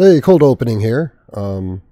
Hey, cold opening here. Um,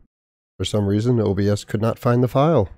for some reason, OBS could not find the file.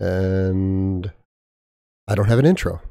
And I don't have an intro.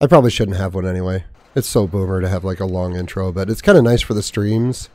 I probably shouldn't have one anyway. It's so boomer to have like a long intro, but it's kind of nice for the streams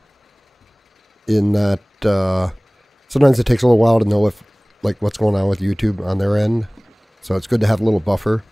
in that uh, sometimes it takes a little while to know if like what's going on with YouTube on their end. So it's good to have a little buffer.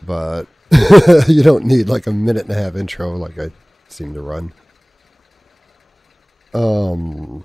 But you don't need like a minute and a half intro like I seem to run. Um,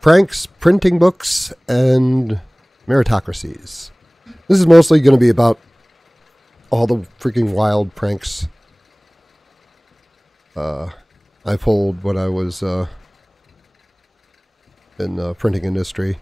pranks, printing books, and meritocracies. This is mostly going to be about all the freaking wild pranks uh, I pulled when I was uh, in the printing industry.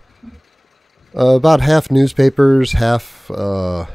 Uh, about half newspapers, half, uh,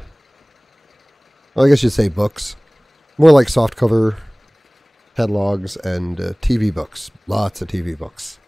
well, I guess you'd say books. More like softcover catalogs and uh, TV books. Lots of TV books.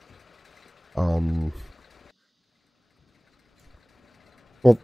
Um, well,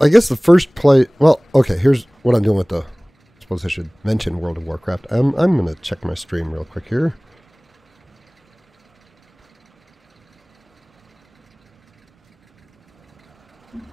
I guess the first play. Well, okay. Here's what I'm doing with the. I suppose I should mention World of Warcraft. I'm I'm gonna check my stream real quick here.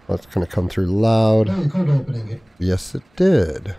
That's gonna come through loud. Yes, it did.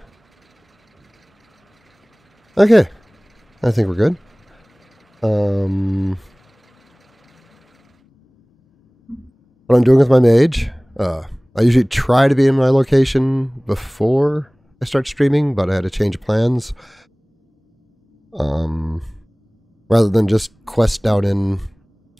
Okay, I think we're good. Um, what I'm doing with my mage, uh, I usually try to be in my location before I start streaming, but I had to change plans. Um, rather than just quest out in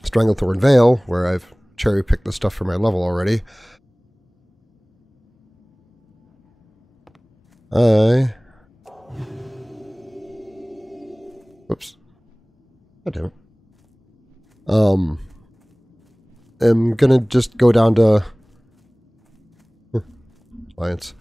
Stranglethorn Vale, where I've cherry picked the stuff for my level already. I Whoops. God damn it. Um, I'm gonna just go down to Alliance.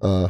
Uh,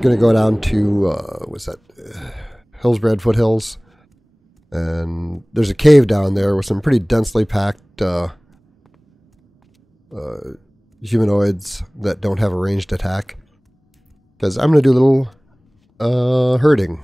gonna go down to uh, what's that? Hillsbrad Foothills, and there's a cave down there with some pretty densely packed uh, uh, humanoids that don't have a ranged attack. Because I'm gonna do a little uh, herding.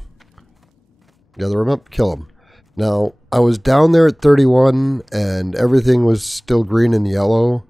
Gather them up, kill them. Now, I was down there at 31 and everything was still green and yellow.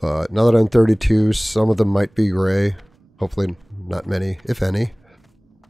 But now that I'm 32, some of them might be gray. Hopefully not many, if any.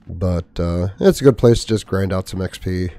But uh, it's a good place to just grind out some XP.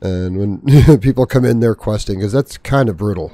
And when people come in there questing, because that's kind of brutal.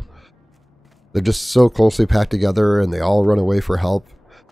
They're just so closely packed together and they all run away for help.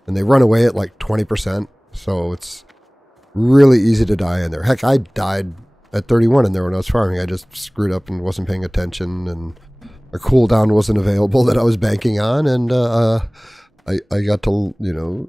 And they run away at like 20%. So it's really easy to die in there. Heck, I died at 31 in there when I was farming. I just screwed up and wasn't paying attention and a cooldown wasn't available that I was banking on. And uh, uh, I, I got to, you know,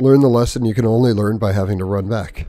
learn the lesson you can only learn by having to run back.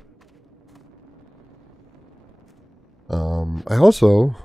Um, I also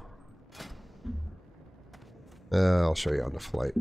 uh, I'll show you on the flight.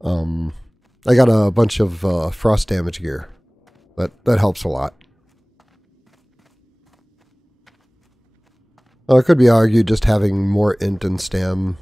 Um, I got a bunch of uh, frost damage gear. That that helps a lot. Well, it could be argued just having more int and stam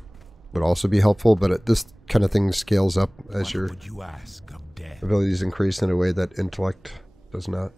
would also be helpful, but it, this kind of thing scales up as what your you abilities increase in a way that intellect does not.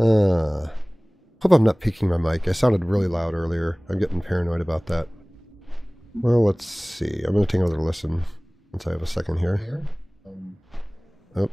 Uh, hope I'm not peaking my mic. I sounded really loud earlier. I'm getting paranoid about that. Well, let's see. I'm going to take another listen once I have a second here. Um, oh,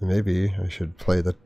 maybe I should play that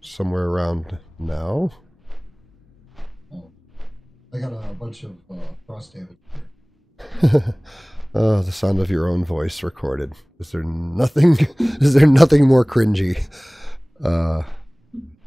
somewhere around now. Oh, I got a bunch of uh, frost damage oh, the sound of your own voice recorded. Is there nothing? is there nothing more cringy? Uh,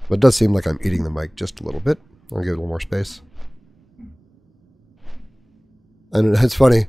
but it does seem like I'm eating the mic just a little bit. I'll give it a little more space. And it's funny.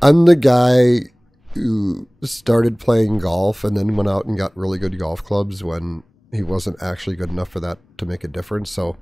I'm the guy who started playing golf and then went out and got really good golf clubs when he wasn't actually good enough for that to make a difference. So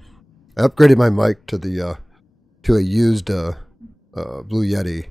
I upgraded my mic to the uh, to a used uh, uh, Blue Yeti,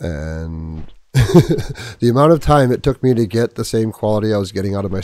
and the amount of time it took me to get the same quality I was getting out of my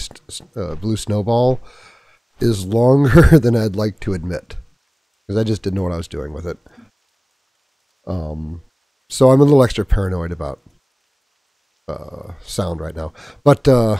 uh, Blue Snowball is longer than I'd like to admit because I just didn't know what I was doing with it. Um, so I'm a little extra paranoid about uh, sound right now. But uh,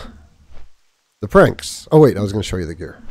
the pranks. Oh wait, I was going to show you the gear.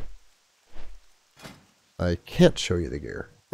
I can't show you the gear.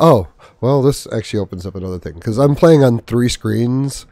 oh, well, this actually opens up another thing because I'm playing on three screens,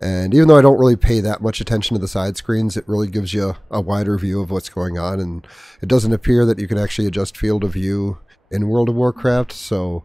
and even though I don't really pay that much attention to the side screens, it really gives you a wider view of what's going on, and it doesn't appear that you can actually adjust field of view in World of Warcraft. So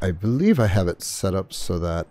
I believe I have it set up so that,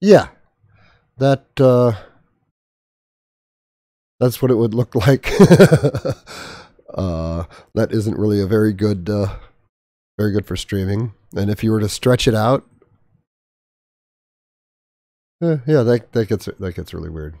yeah, that uh, that's what it would look like. uh, that isn't really a very good, uh, very good for streaming. And if you were to stretch it out, eh, yeah, that that gets that gets really weird.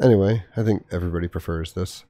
Anyway, I think everybody prefers this.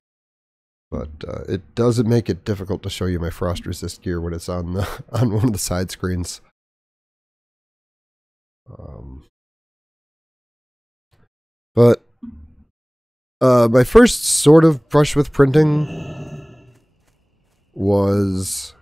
But uh, it doesn't make it difficult to show you my frost resist gear when it's on the on one of the side screens. Um, but uh, my first sort of brush with printing was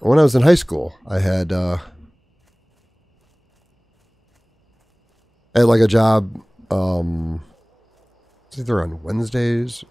when I was in high school. I had uh, I had like a job um, either on Wednesdays,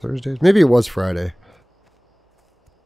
Thursdays, maybe it was Friday.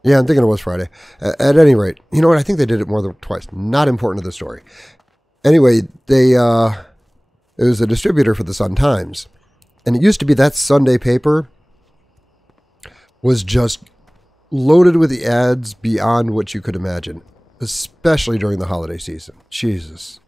Yeah, I'm thinking it was Friday. At, at any rate, you know what? I think they did it more than twice. Not important to the story. Anyway, they uh, it was a distributor for the Sun Times and it used to be that Sunday paper was just loaded with the ads beyond what you could imagine, especially during the holiday season. Jesus.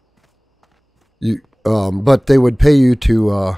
You, um, but they would pay you to uh,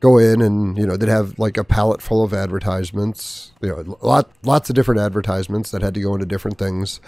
go in and you know they'd have like a pallet full of advertisements, you know, lot lots of different advertisements that had to go into different things,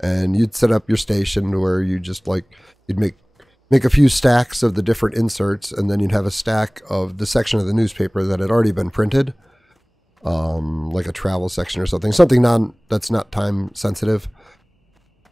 and you'd set up your station where you just like you'd make make a few stacks of the different inserts, and then you'd have a stack of the section of the newspaper that had already been printed, um, like a travel section or something, something non that's not time sensitive,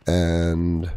and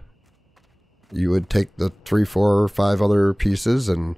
you would take the three, four, or five other pieces and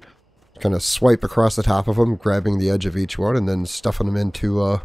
kind of swipe across the top of them, grabbing the edge of each one, and then stuffing them into. Uh,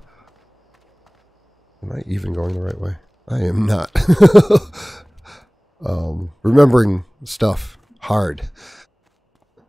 am I even going the right way? I am not. um, remembering stuff hard.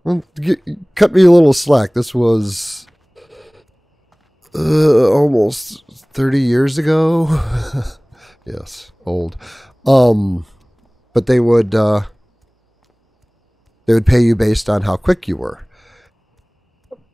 Well, get, cut me a little slack. This was uh, almost 30 years ago. yes, old. Um, but they would uh, they would pay you based on how quick you were.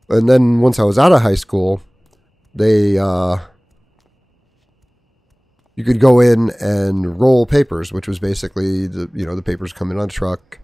And then once I was out of high school, they uh, you could go in and roll papers, which was basically the you know the papers come in on a truck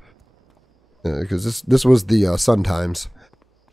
because uh, this this was the uh, Sun Times,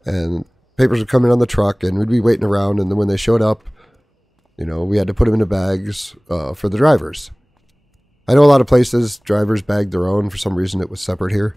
and papers would come in on the truck, and we'd be waiting around, and then when they showed up, you know, we had to put them into bags uh, for the drivers. I know a lot of places drivers bag their own. For some reason, it was separate here,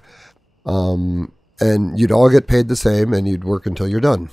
um, and you'd all get paid the same, and you'd work until you're done.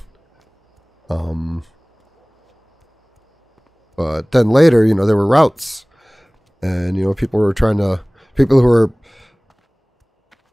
Um, but then later, you know, there were routes, and you know, people were trying to people who were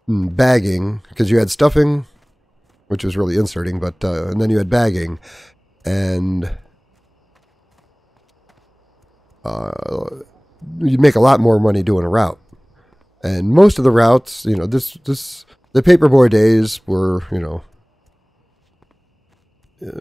bagging because you had stuffing, which was really inserting, but uh, and then you had bagging, and uh, you'd make a lot more money doing a route. And most of the routes, you know, this this the paperboy days were, you know,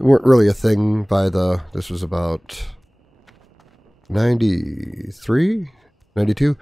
weren't really a thing by the this was about 93 92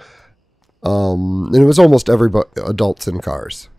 um, and it was almost every adults in cars.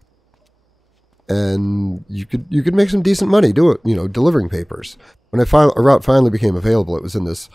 And you could you could make some decent money do it, you know, delivering papers. When I a route finally became available, it was in this.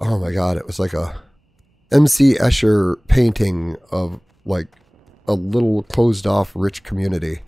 Oh my god! It was like a M.C. Escher painting of like a little closed off rich community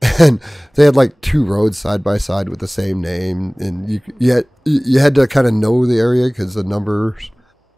and they had like two roads side by side with the same name and you you had, you had to kind of know the area because the numbers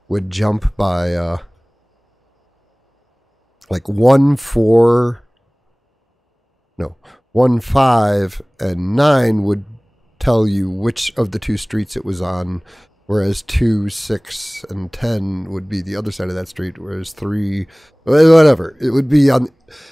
would jump by uh, like one four no one five and nine would tell you which of the two streets it was on whereas two six and ten would be the other side of that street whereas three whatever it would be on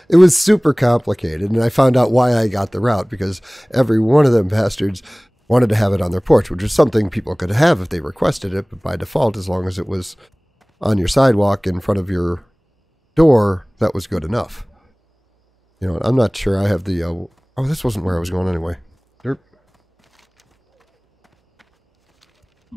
it was super complicated and i found out why i got the route because every one of them bastards wanted to have it on their porch, which was something people could have if they requested it, but by default, as long as it was on your sidewalk in front of your door, that was good enough. You know, I'm not sure I have the, uh, oh, this wasn't where I was going anyway. Derp.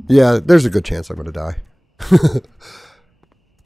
Yeah, there's a good chance I'm going to die.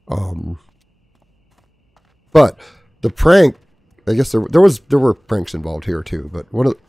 um, but the prank, I guess there, there was there were pranks involved here too. But one of the,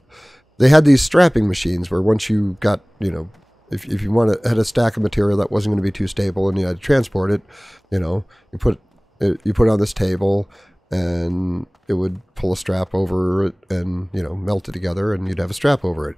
they had these strapping machines where once you got you know if if you wanted had a stack of material that wasn't going to be too stable and you had to transport it, you know you put it, you put it on this table and it would pull a strap over it and you know melt it together and you'd have a strap over it.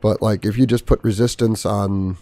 But like if you just put resistance on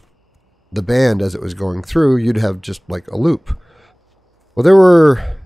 the band as it was going through, you'd have just like a loop. Well, there were.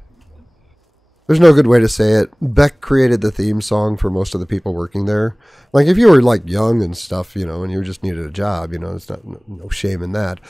There's no good way to say it. Beck created the theme song for most of the people working there. Like, if you were like young and stuff, you know, and you just needed a job, you know, it's not no shame in that.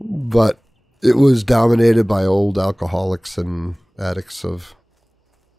But it was dominated by old alcoholics and addicts of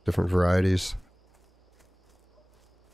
different varieties.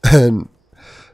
And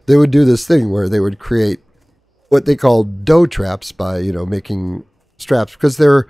they would do this thing where they would create what they call dough traps by you know making straps because they're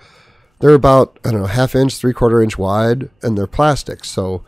they're about I don't know half inch, three quarter inch wide, and they're plastic. So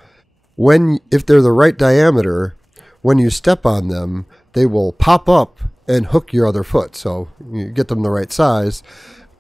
when if they're the right diameter, when you step on them, they will pop up and hook your other foot. So you get them the right size.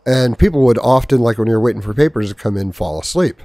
And people would often, like when you're waiting for papers to come in, fall asleep.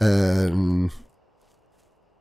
And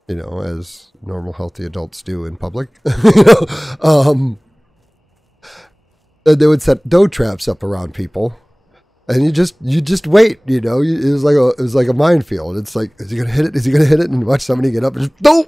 you know, as normal healthy adults do in public. you know, um, they would set dough traps up around people, and you just you just wait. You know, it was like a it was like a minefield. It's like, is he gonna hit it? Is he gonna hit it? And watch somebody get up and just do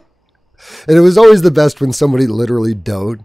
And it was always the best when somebody literally doed.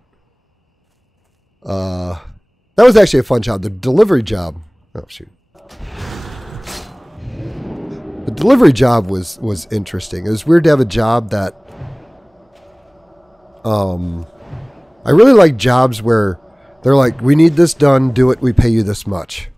Uh, that was actually a fun job. The delivery job. Oh shoot. The delivery job was was interesting. It was weird to have a job that. Um, I really like jobs where they're like, we need this done, do it, we pay you this much.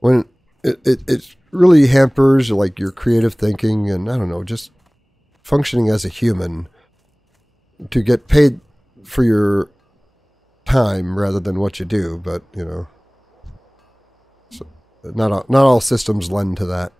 When it, it, it really hampers like your creative thinking and I don't know, just functioning as a human to get paid for your time rather than what you do, but you know, so not all, not all systems lend to that.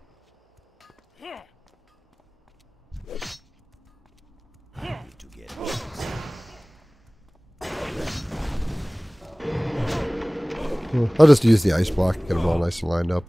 I'll just use the ice block, get them all nice and lined up.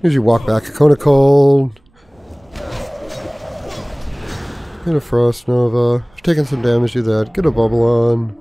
Here's your walk back, a cone of cold. Get a frost nova. Taking some damage, do that. Get a bubble on.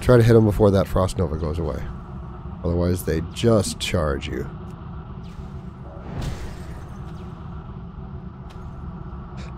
Try to hit them before that frost nova goes away. Otherwise, they just charge you.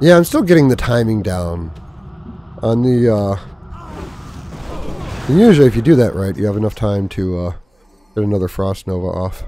Yeah, I'm still getting the timing down on the, uh, usually if you do that right, you have enough time to, uh, get another Frost Nova off.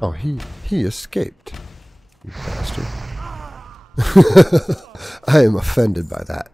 Oh, he, he escaped. You bastard. I am offended by that.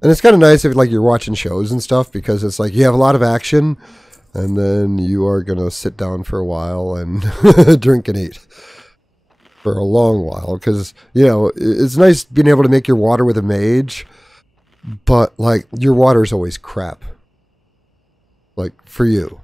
And it's kind of nice if like you're watching shows and stuff because it's like you have a lot of action and then you are going to sit down for a while and drink and eat for a long while. Because you know it's nice being able to make your water with a mage but like your water is always crap. Like for you.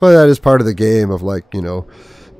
But that is part of the game of like you know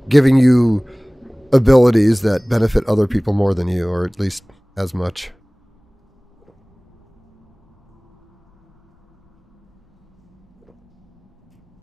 giving you abilities that benefit other people more than you or at least as much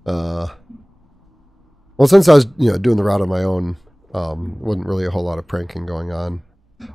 Uh, well, since I was you know doing the route on my own, um, wasn't really a whole lot of pranking going on.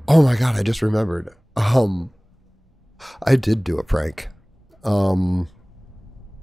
Oh my god, I just remembered. Um, I did do a prank. Um,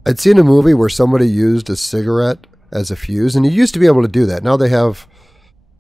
I'd seen a movie where somebody used a cigarette as a fuse, and you used to be able to do that. Now they have,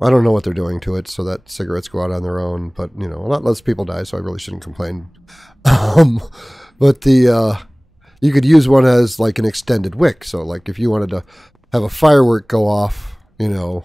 I don't know what they're doing to it, so that cigarettes go out on their own. But you know, a lot less people die, so I really shouldn't complain. Um, but the uh, you could use one as like an extended wick. So like if you wanted to have a firework go off, you know,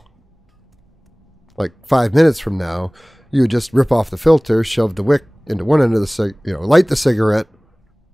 like five minutes from now, you would just rip off the filter, shove the wick into one end of the you know, light the cigarette,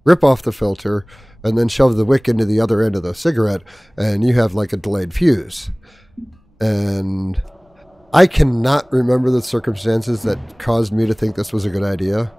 rip off the filter, and then shove the wick into the other end of the cigarette, and you have like a delayed fuse. And I cannot remember the circumstances that caused me to think this was a good idea,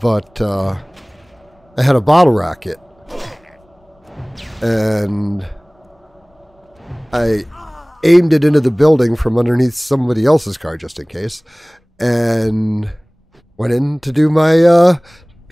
but uh, I had a bottle rocket, and I aimed it into the building from underneath somebody else's car just in case, and went in to do my uh,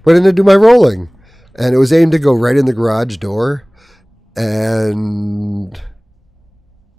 went in to do my rolling, and it was aimed to go right in the garage door, and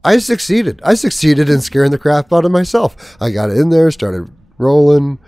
I succeeded. I succeeded in scaring the crap out of myself. I got in there, started rolling,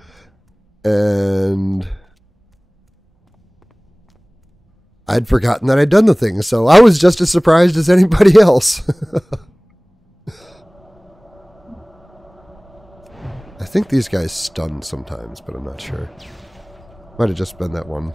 and I'd forgotten that I'd done the thing, so I was just as surprised as anybody else. I think these guys stun sometimes, but I'm not sure. Might have just been that one.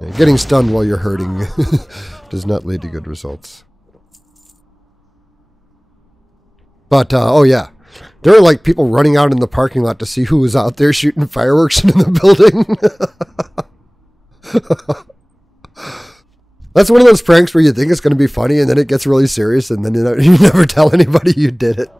Yeah, getting stunned while you're hurting does not lead to good results. But, uh, oh yeah. There were like people running out in the parking lot to see who was out there shooting fireworks into the building. That's one of those pranks where you think it's going to be funny and then it gets really serious and then you, you never tell anybody you did it.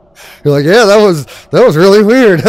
You're like, yeah, that was that was really weird.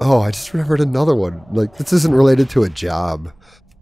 oh, I just remembered another one. Like this isn't related to a job,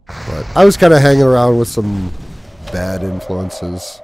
but I was kind of hanging around with some bad influences,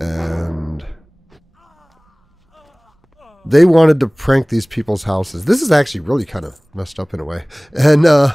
and they wanted to prank these people's houses. This is actually really kind of messed up in a way, and uh,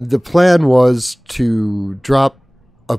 the plan was to drop a.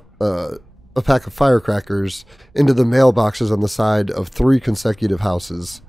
A pack of firecrackers into the mailboxes on the side of three consecutive houses.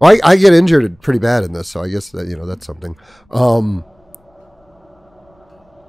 I, I get injured pretty bad in this, so I guess that you know that's something. Um,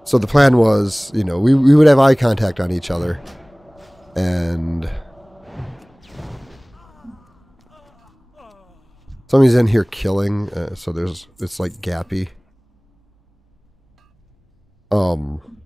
so the plan was, you know, we, we would have eye contact on each other, and somebody's in here killing, uh, so there's it's like gappy. Um,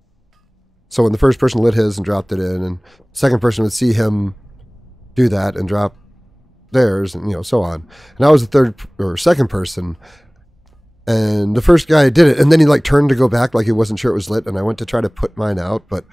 so when the first person lit his and dropped it in, and second person would see him do that and drop theirs, and you know, so on. And I was the third or second person, and the first guy did it, and then he like turned to go back like he wasn't sure it was lit, and I went to try to put mine out, but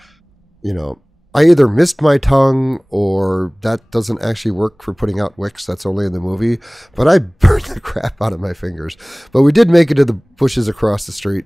you know, I either missed my tongue or that doesn't actually work for putting out wicks. That's only in the movie. But I burned the crap out of my fingers. But we did make it to the bushes across the street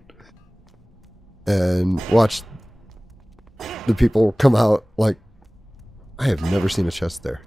and watch the people come out like I have never seen a chest there.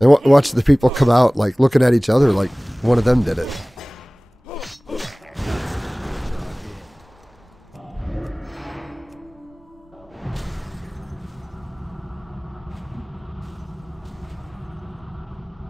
And watch the people come out like looking at each other like one of them did it.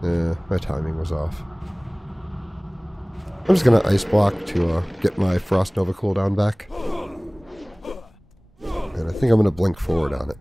Yeah, my timing was off. I'm just gonna ice block to uh, get my Frost Nova cooldown back. And I think I'm going to blink forward on it.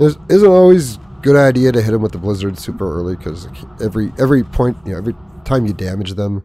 It isn't always a good idea to hit them with the blizzard super early because every every point, you know, every time you damage them,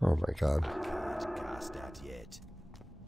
oh my god.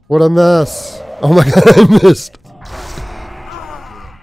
What a mess! Oh my god, I missed!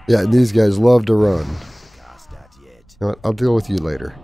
Yeah, and these guys love to run know what? I'll deal with you later.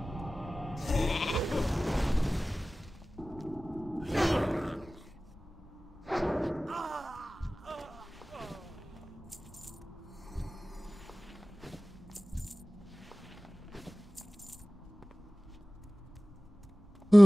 I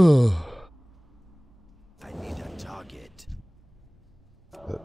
need a target.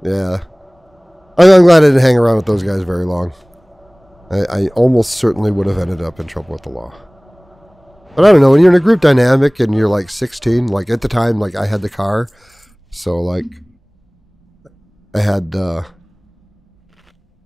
yeah. I'm glad I didn't hang around with those guys very long. I, I almost certainly would have ended up in trouble with the law. But I don't know, when you're in a group dynamic and you're like 16, like at the time, like I had the car. So like I had, uh,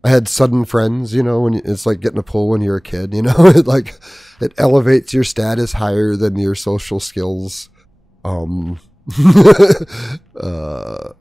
I had sudden friends, you know, when it's like getting a pull when you're a kid, you know, it like, it elevates your status higher than your social skills. Um, uh,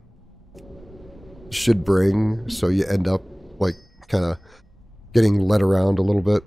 should bring. So you end up like kind of getting led around a little bit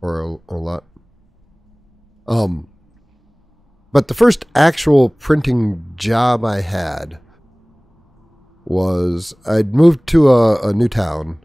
or a, a lot. Um, but the first actual printing job I had was I'd moved to a, a new town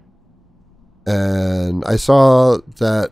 and I saw that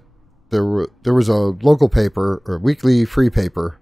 there were there was a local paper or weekly free paper,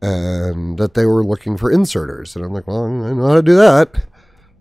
and that they were looking for inserters, and I'm like, well, I know how to do that,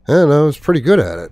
and I was pretty good at it.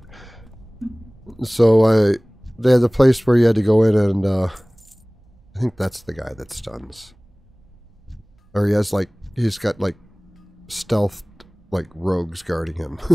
So I they had the place where you had to go in and uh, I think that's the guy that stuns, or he has like he's got like stealth like rogues guarding him.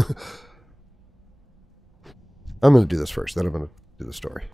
I'm going to do this first, then I'm going to do the story.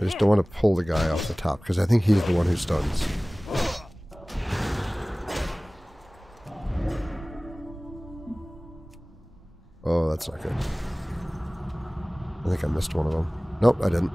I just don't want to pull the guy off the top because I think he's the one who stuns. Oh, that's not good. I think I missed one of them. Nope, I didn't.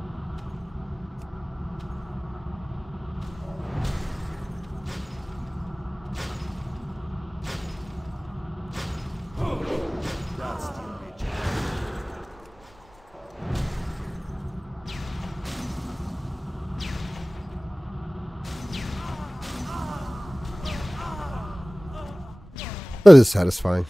That is satisfying.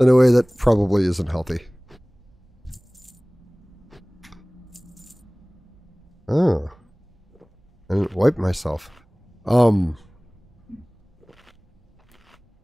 In a way that probably isn't healthy. Oh. I didn't wipe myself. Um.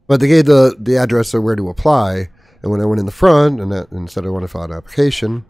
But they gave the, the address of where to apply, and when I went in the front and, that, and said I want to file an application,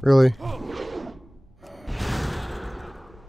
really?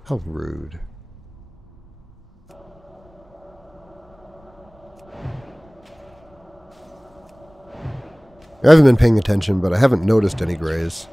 How rude. I haven't been paying attention, but I haven't noticed any grays.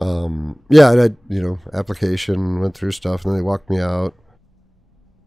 Um, yeah, and I, you know, application, went through stuff, and then they walked me out.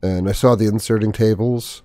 And I saw the inserting tables.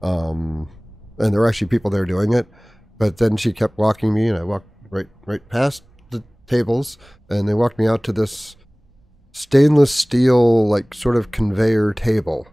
Um, and there were actually people there doing it. But then she kept walking me, and I walked right, right past the tables, and they walked me out to this stainless steel, like sort of conveyor table.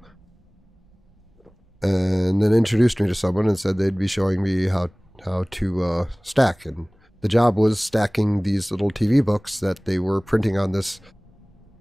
And then introduced me to someone and said they'd be showing me how how to uh, stack. And the job was stacking these little TV books that they were printing on this.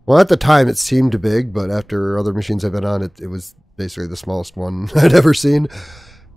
Well, at the time it seemed big, but after other machines I've been on, it, it was basically the smallest one I'd ever seen.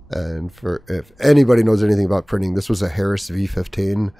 And for if anybody knows anything about printing, this was a Harris V15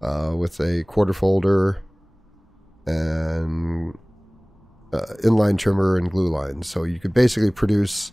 uh, with a quarter folder and uh, inline trimmer and glue lines. So you could basically produce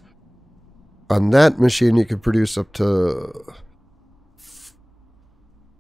on that machine. You could produce up to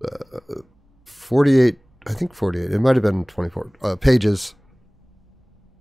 uh, forty-eight. I think forty-eight. It might have been twenty-four uh, pages,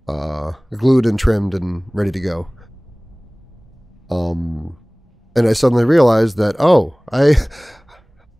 uh, glued and trimmed and ready to go. Um, and I suddenly realized that oh, I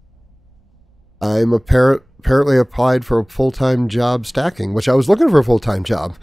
I'm a parent apparently applied for a full time job stacking, which I was looking for a full time job.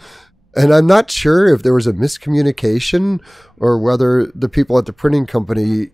And I'm not sure if there was a miscommunication or whether the people at the printing company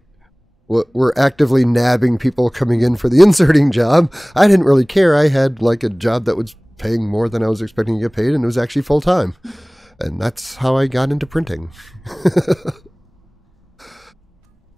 were actively nabbing people coming in for the inserting job. I didn't really care. I had like a job that was paying more than I was expecting to get paid, and it was actually full time. And that's how I got into printing.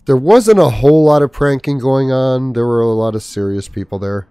there wasn't a whole lot of pranking going on. There were a lot of serious people there.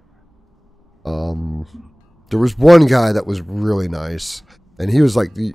Um, there was one guy that was really nice, and he was like the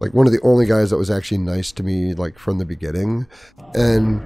like one of the only guys that was actually nice to me like from the beginning. And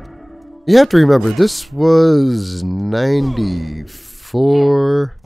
you have to remember this was 94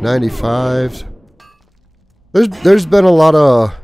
95 there's there's been a lot of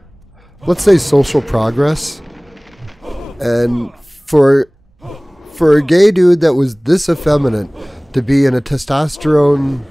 let's say social progress and for for a gay dude that was this effeminate to be in a testosterone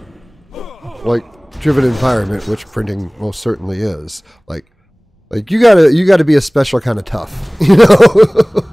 like driven environment, which printing most certainly is. Like, like you gotta you gotta be a special kind of tough, you know.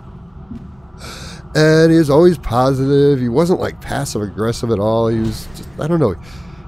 and he was always positive. He wasn't like passive aggressive at all. He was just I don't know.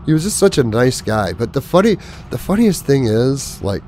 He was just such a nice guy. But the funny the funniest thing is like.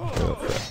Oh,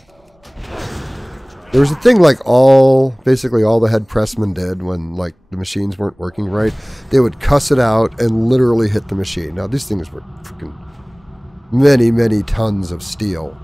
there was a thing like all basically all the head pressmen did when like the machines weren't working right. They would cuss it out and literally hit the machine. Now these things were freaking many many tons of steel.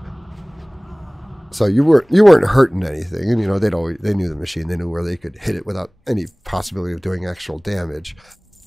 So you weren't you weren't hurting anything, and you know they'd always they knew the machine. They knew where they could hit it without any possibility of doing actual damage,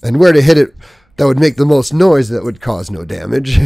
and where to hit it that would make the most noise that would cause no damage.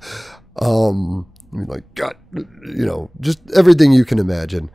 um, like God, you know, just everything you can imagine.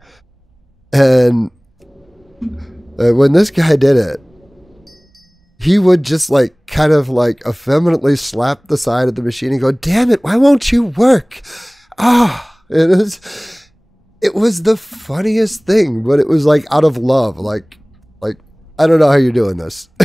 And uh, when this guy did it, he would just like kind of like effeminately slap the side of the machine and go, "Damn it, why won't you work?" Ah, it was it was the funniest thing, but it was like out of love, like like I don't know how you're doing this.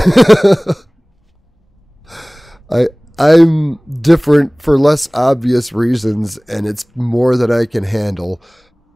I I'm different for less obvious reasons, and it's more that I can handle.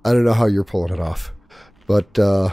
I don't know how you're pulling it off, but uh,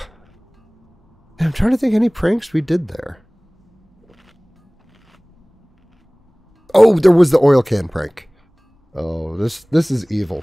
I'm trying to think any pranks we did there. Oh, there was the oil can prank. Oh, this this is evil.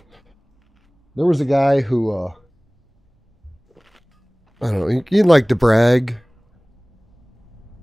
There was a guy who uh I don't know, he, he liked to brag.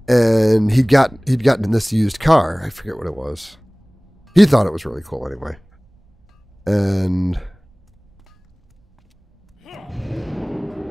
And he got he'd gotten this used car. I forget what it was. He thought it was really cool anyway. And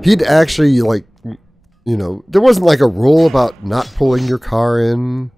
he'd actually like you know, there wasn't like a rule about not pulling your car in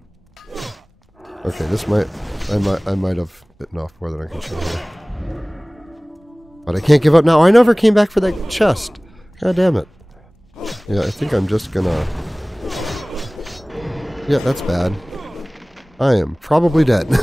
Okay, this might I might I might have bitten off more than I can chew. But I can't give up now. I never came back for that chest. God damn it. Yeah, I think I'm just gonna Yeah, that's bad. I am probably dead.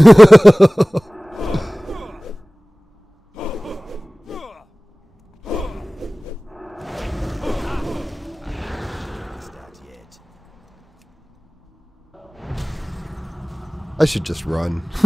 I should just run.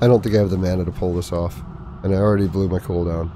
I don't think I have the mana to pull this off. And I already blew my cooldown.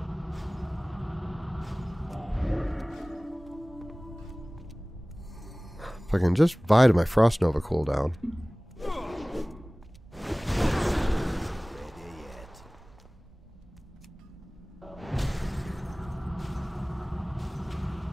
If I can just vie to my Frost Nova cooldown.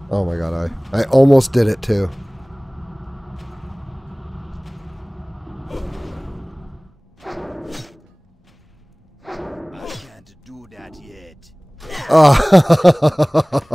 Oh my god, I, I almost did it too. I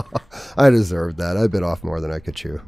deserved that. I bit off more than I could chew.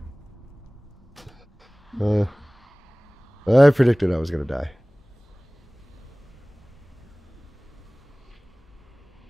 Uh, I predicted I was going to die.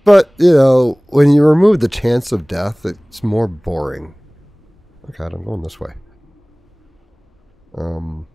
But, you know, when you remove the chance of death, it's more boring. Oh god, I'm going this way. Um.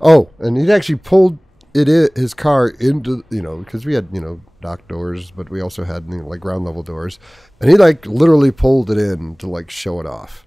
Oh, and he'd actually pulled it his car into you know because we had you know dock doors, but we also had you know, like ground level doors, and he like literally pulled it in to like show it off,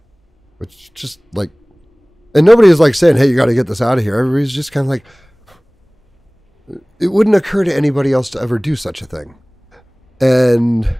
which just like, and nobody is like saying, "Hey, you got to get this out of here." Everybody's just kind of like, it wouldn't occur to anybody else to ever do such a thing, and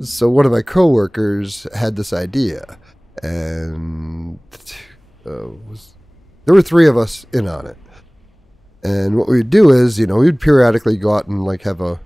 so one of my coworkers had this idea, and uh, was there were three of us in on it. And what we'd do is, you know, we'd periodically go out and like have a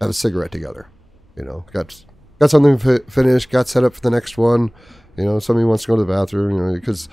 have a cigarette together. You know, got got something fi- finished, got set up for the next one. You know, somebody wants to go to the bathroom. You know, because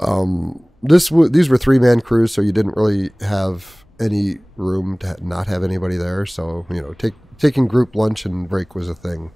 um, this w- these were three man crews, so you didn't really have any room to not have anybody there. So you know, take taking group lunch and break was a thing.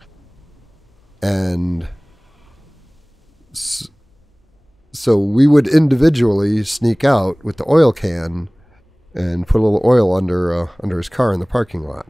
And so we would individually sneak out with the oil can and put a little oil under uh, under his car in the parking lot.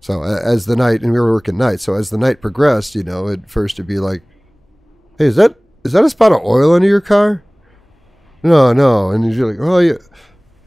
So as the night, and we were working night. So as the night progressed, you know, at first it'd be like, "Hey, is that is that a spot of oil under your car?" No, no, and you're like, "Oh, yeah."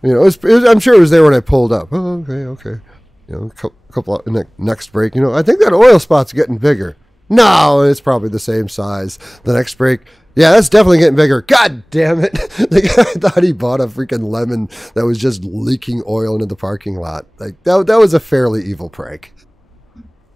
You know, it was, it was, I'm sure it was there when I pulled up. Oh, okay, okay. You know, a couple of, next break, you know, I think that oil spot's getting bigger. No, it's probably the same size. The next break, yeah, that's definitely getting bigger. God damn it. The thought he bought a freaking lemon that was just leaking oil into the parking lot. Like that that was a fairly evil prank.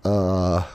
Uh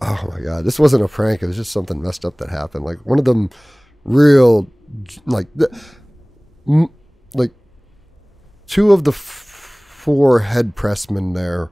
Oh my god, this wasn't a prank. It was just something messed up that happened. Like one of them real like like two of the four head pressmen there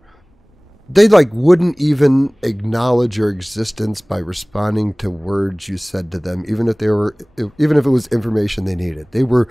they like wouldn't even acknowledge your existence by responding to words you said to them even if they were even if it was information they needed. They were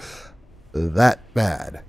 that bad.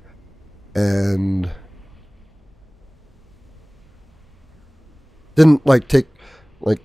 And didn't like take like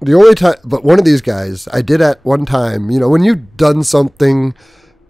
the only time, but one of these guys, I did at one time, you know, when you've done something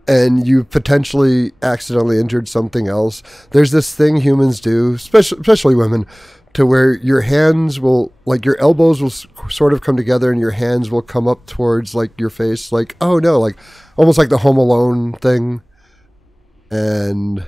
and you potentially accidentally injured something else, there's this thing humans do, especially, especially women, to where your hands will, like your elbows will sort of come together and your hands will come up towards like your face, like, oh no, like almost like the Home Alone thing. And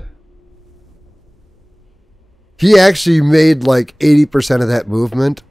he actually made like 80% of that movement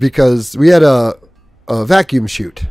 because we had a, a vacuum chute.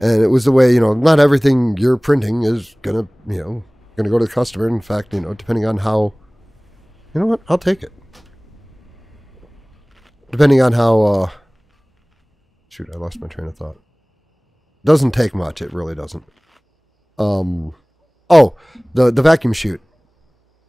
And it was the way, you know, not everything you're printing is to, you know, to go to the customer. In fact, you know, depending on how, you know what, I'll take it. Depending on how, uh, shoot, I lost my train of thought. Doesn't take much. It really doesn't. Um, oh, the, the vacuum chute.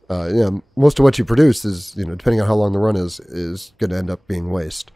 Uh, yeah, most of what you produce is, you know, depending on how long the run is, is going to end up being waste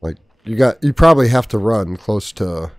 Like, you got you probably have to run close to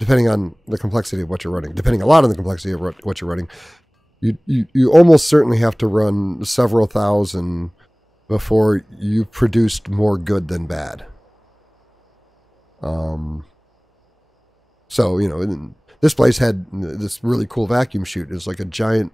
depending on the complexity of what you're running depending a lot on the complexity of what you're running you, you you almost certainly have to run several thousand before you produced more good than bad um so you know this place had this really cool vacuum chute it's like a giant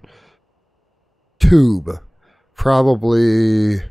tube probably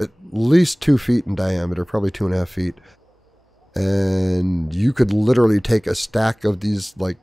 at least two feet in diameter, probably two and a half feet. And you could literally take a stack of these like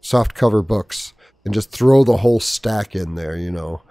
soft cover books and just throw the whole stack in there, you know.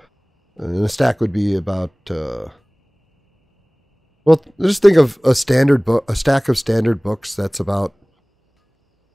And a stack would be about uh, well, just think of a standard book, a stack of standard books that's about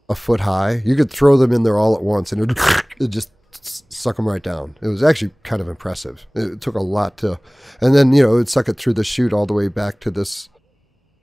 a foot high. You could throw them in there all at once, and it would just suck them right down. It was actually kind of impressive. It took a lot to, and then you know it would suck it through the chute all the way back to this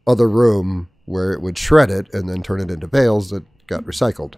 other room where it would shred it and then turn it into bales that got recycled.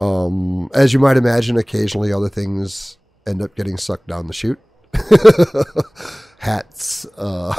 Um, as you might imagine, occasionally other things end up getting sucked down the chute. Hats. Uh,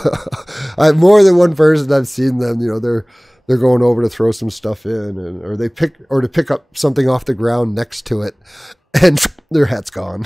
I have more than one person I've seen them. You know, they're they're going over to throw some stuff in, and or they pick or to pick up something off the ground next to it, and their hat's gone.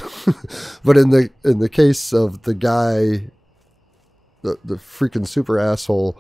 but in the in the case of the guy, the the freaking super asshole,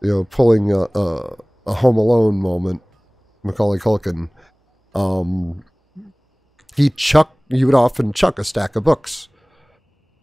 you know, pulling a a, a Home Alone moment, Macaulay Culkin, um, he chuck you would often chuck a stack of books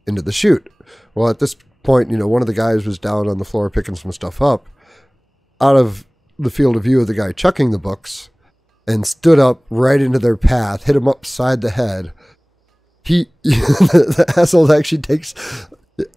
into the chute. Well, at this point, you know, one of the guys was down on the floor picking some stuff up. Out of the field of view of the guy chucking the books, and stood up right into their path, hit him upside the head. He, the, the asshole actually takes,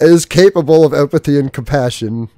is capable of empathy and compassion.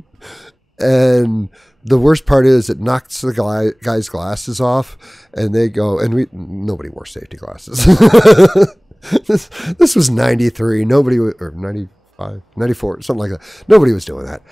And the worst part is it knocks the guy, guy's glasses off and they go, and we, nobody wore safety glasses. this, this was 93. Nobody, or 95, 94, something like that. Nobody was doing that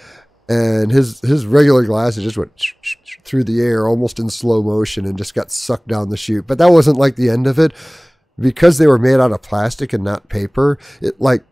and his his regular glasses just went through the air almost in slow motion and just got sucked down the chute. But that wasn't like the end of it because they were made out of plastic and not paper. It like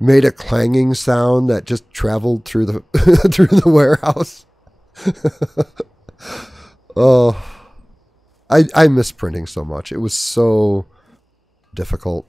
made a clanging sound that just traveled through the through the warehouse. oh, I I miss printing so much. It was so difficult,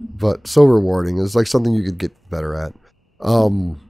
but so rewarding. It was like something you could get better at. Um,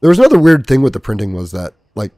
There was another weird thing with the printing was that like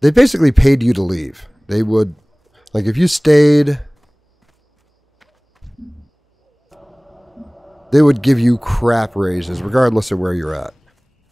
they basically paid you to leave. They would like if you stayed they would give you crap raises regardless of where you're at.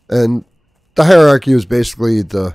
And the hierarchy was basically the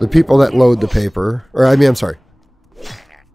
the people that load the paper or I mean I'm sorry.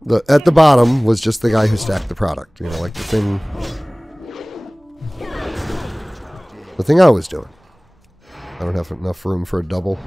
The at the bottom was just the guy who stacked the product, you know, like the thing The thing I was doing. I don't have enough room for a double.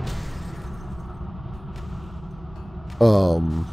Um,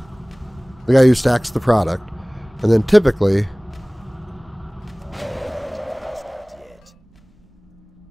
the guy who stacks the product. And then typically...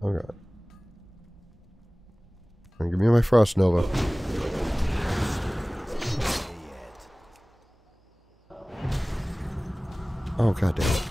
Oh god. And give me my Frost Nova. Oh god damn it.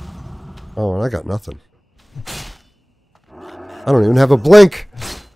Oh, and I got nothing. I don't even have a blink.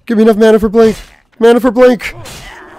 Give me enough mana for blink. Mana for blink.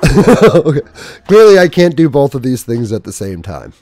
okay. Clearly, I can't do both of these things at the same time.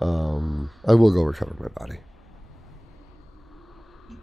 Um, I will go recover my body.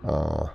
Uh,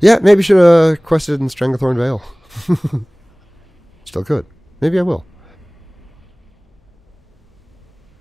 yeah, maybe should have quested in Stranglethorn Vale. Still could. Maybe I will.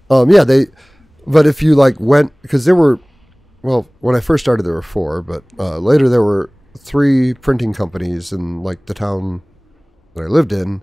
Um, yeah, they, but if you like went, because there were, well, when I first started there were four, but uh, later there were three printing companies in like the town that I lived in.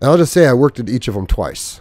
And I'll just say I worked at each of them twice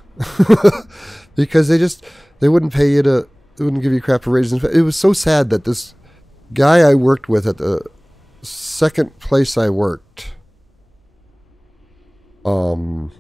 because they just they wouldn't pay you to they wouldn't give you crap for raises. It was so sad that this guy I worked with at the second place I worked, um,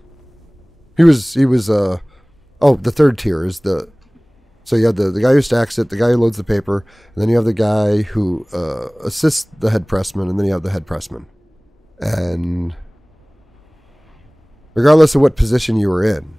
he was he was uh oh the third tier is the so you have the, the guy who stacks it, the guy who loads the paper, and then you have the guy who uh, assists the head pressman, and then you have the head pressman. And regardless of what position you were in,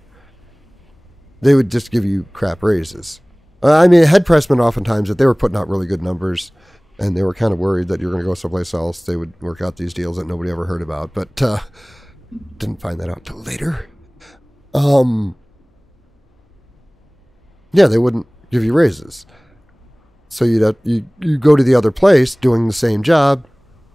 they would just give you crap raises. I mean, head pressmen oftentimes, if they were putting out really good numbers, and they were kind of worried that you were going to go someplace else, they would work out these deals that nobody ever heard about. But uh, didn't find that out till later. Um, yeah, they wouldn't give you raises. So you'd have, you you go to the other place doing the same job,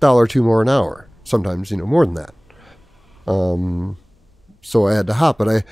dollar two more an hour. Sometimes you know more than that. Um, so I had to hop, but I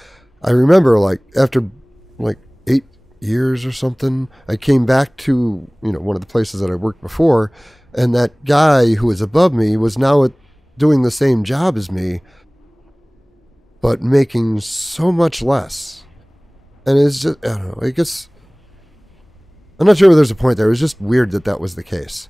I remember like after like eight years or something, I came back to you know one of the places that I worked before, and that guy who was above me was now doing the same job as me, but making so much less and it's just I don't know. I guess I'm not sure if there's a point there. It was just weird that that was the case.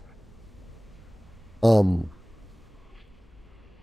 Um,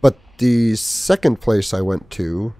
but the second place I went to,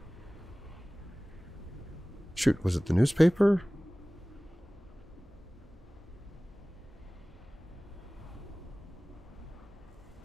shoot, was it the newspaper?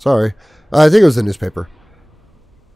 Sorry, I think it was the newspaper.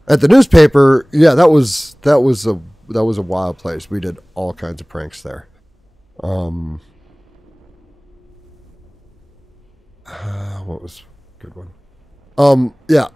At the newspaper, yeah, that was that was a that was a wild place. We did all kinds of pranks there. Um, uh, what was good one? Um, yeah,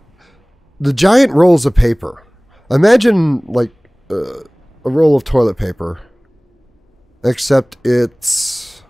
the giant rolls of paper. Imagine like uh, a roll of toilet paper, except it's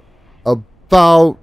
about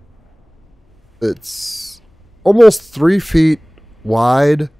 it's almost three feet wide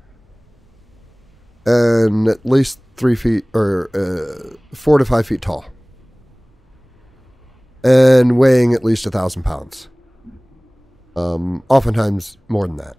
and at least three feet or uh, four to five feet tall and weighing at least a thousand pounds. Um, oftentimes more than that.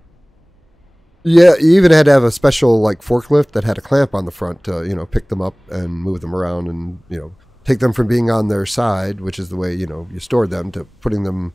Yeah, you even had to have a special like forklift that had a clamp on the front to you know pick them up and move them around and you know take them from being on their side, which is the way you know you stored them, to putting them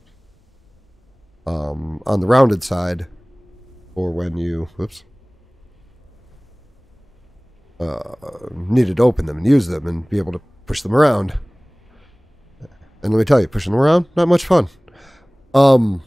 um, on the rounded side, or when you whoops uh, needed to open them and use them and be able to push them around. And let me tell you, pushing them around, not much fun. Um,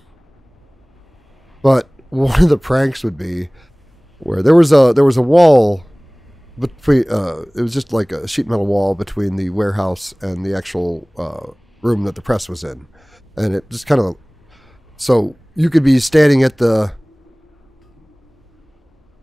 but one of the pranks would be where there was a there was a wall between uh, it was just like a sheet metal wall between the warehouse and the actual uh, room that the press was in, and it just kind of so you could be standing at the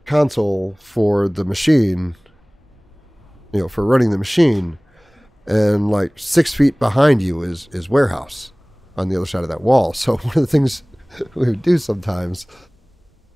console for the machine you know, for running the machine. And like six feet behind you is, is warehouse on the other side of that wall. So one of the things we would do sometimes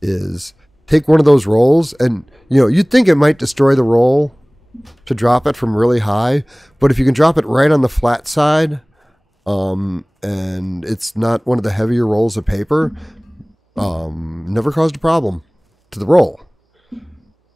is take one of those rolls and, you know, you'd think it might destroy the roll to drop it from really high. But if you can drop it right on the flat side, um, and it's not one of the heavier rolls of paper, um, never caused a problem to the roll.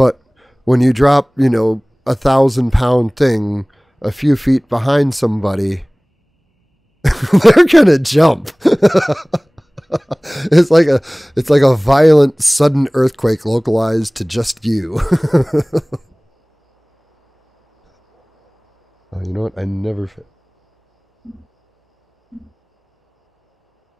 But when you drop, you know, a thousand pound thing a few feet behind somebody, they're gonna jump. it's like a it's like a violent sudden earthquake localized to just you. oh, you know what? I never fit.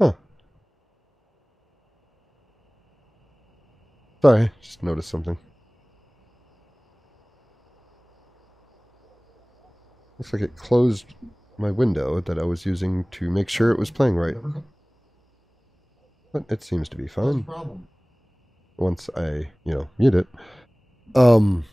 Huh. Sorry, just noticed something. Looks like it closed my window that I was using to make sure it was playing right. But it seems to be fine. Once I, you know, mute it. Um.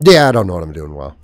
Yeah, I don't know what I'm doing well.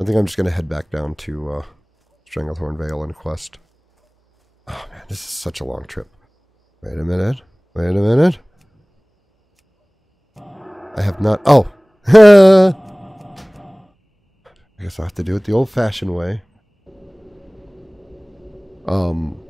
I think I'm just going to head back down to uh, Stranglethorn Vale and Quest. Oh man, this is such a long trip. Wait a minute. Wait a minute. I have not. Oh! I guess I'll have to do it the old fashioned way. Um.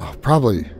Oh, probably.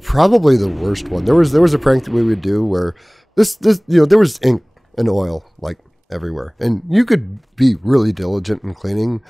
Probably the worst one. There was there was a prank that we would do where this this you know there was ink and oil like everywhere, and you could be really diligent in cleaning,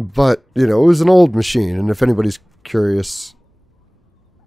but you know it was an old machine, and if anybody's curious,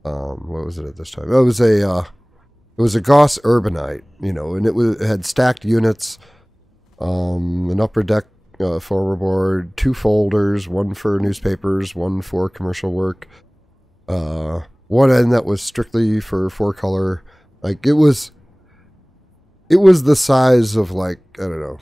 um, what was it at this time? It was a uh, it was a Goss Urbanite, you know, and it, was, it had stacked units, um, an upper deck uh, forward, two folders, one for newspapers, one for commercial work, uh, one end that was strictly for four color. Like it was, it was the size of like I don't know,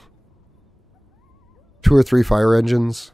two or three fire engines.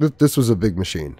Th- this was a big machine.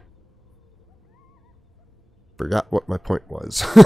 Forgot what my point was.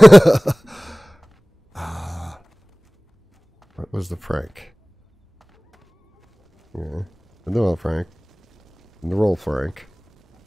uh, what was the prank? Yeah, the oil prank, the roll prank.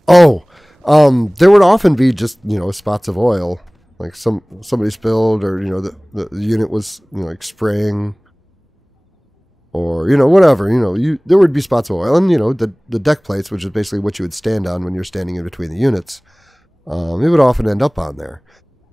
Oh, um, there would often be just you know spots of oil, like some somebody spilled, or you know the the unit was you know like spraying, or you know whatever. You know you there would be spots of oil, and you know the the deck plates, which is basically what you would stand on when you're standing in between the units. Um, it would often end up on there,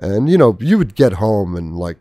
and you know you would get home and like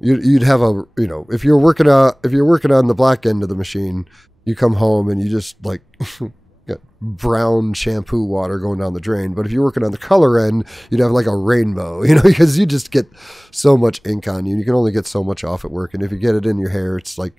you'd, you'd have a you know if you're working on if you're working on the black end of the machine, you come home and you just like got brown shampoo water going down the drain. But if you're working on the color end, you'd have like a rainbow, you know, because you just get so much ink on you. You can only get so much off at work, and if you get it in your hair, it's like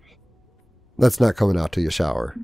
that's not coming out till you shower.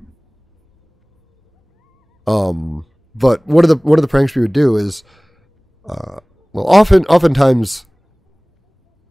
Um, but one of the one of the pranks we would do is, uh, well, often oftentimes,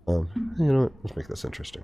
um, you know, what? let's make this interesting.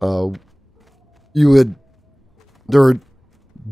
Uh, you would there were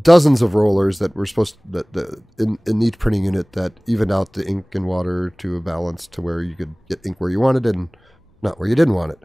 dozens of rollers that were supposed to, that, that in, in each printing unit that evened out the ink and water to a balance to where you could get ink where you wanted and not where you didn't want it.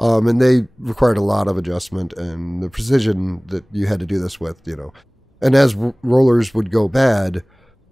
Um, and they required a lot of adjustment and the precision that you had to do this with, you know. And as r- rollers would go bad,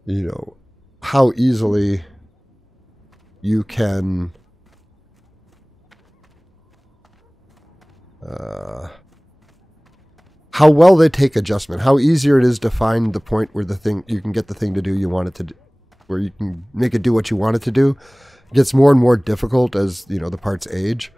you know, how easily you can uh, how well they take adjustment, how easier it is to find the point where the thing you can get the thing to do you want it to do, where you can make it do what you want it to do. Gets more and more difficult as you know the parts age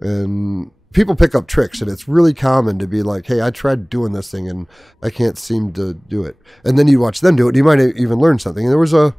and people pick up tricks and it's really common to be like hey i tried doing this thing and i can't seem to do it and then you watch them do it and you might even learn something and there was a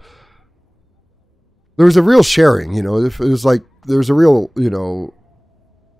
there was a real sharing you know it was like there was a real you know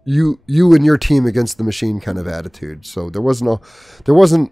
you you and your team against the machine kind of attitude so there wasn't a there wasn't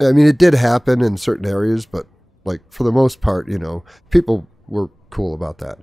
i mean it did happen in certain areas but like for the most part you know people were cool about that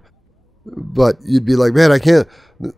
but you'd be like man i can't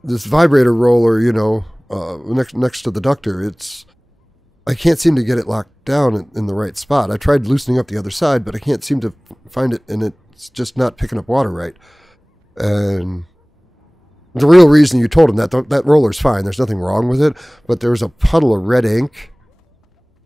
this vibrator roller, you know, uh, next next to the ductor, it's I can't seem to get it locked down in, in, the right spot. I tried loosening up the other side, but I can't seem to find it, and it's just not picking up water right. And the real reason you told him that that roller's fine, there's nothing wrong with it, but there was a puddle of red ink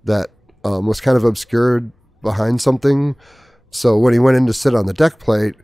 that um, was kind of obscured behind something. So when he went in to sit on the deck plate,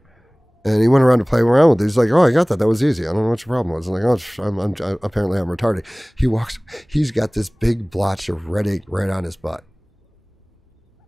and he went around to play around with it. He's like, "Oh, I got that. That was easy. I don't know what your problem was." I'm like, "Oh, I'm, I'm, I, apparently I'm retarded." He walks. He's got this big blotch of red ink right on his butt.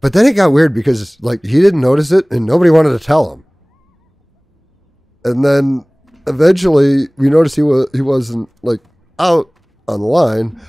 But then it got weird because like he didn't notice it, and nobody wanted to tell him. And then eventually we noticed he was he wasn't like out on the line,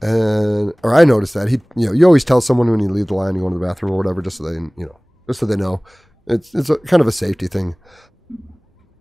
and or I noticed that he you know you always tell someone when you leave the line you go to the bathroom or whatever just so they you know just so they know. It's it's a, kind of a safety thing.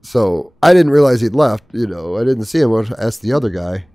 So I didn't realize he'd left. You know, I didn't see him. I asked the other guy,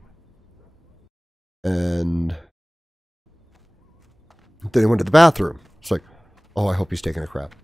and then he went to the bathroom. It's like, oh, I hope he's taking a crap.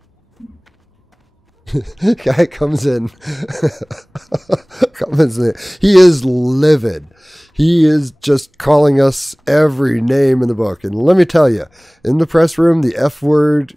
guy comes in, comes in. He is livid. He is just calling us every name in the book. And let me tell you, in the press room, the F word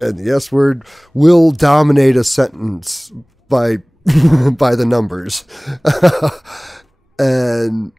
and the S word will dominate a sentence by by the numbers. and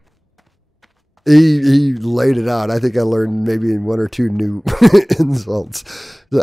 he he laid it out. I think I learned maybe one or two new insults.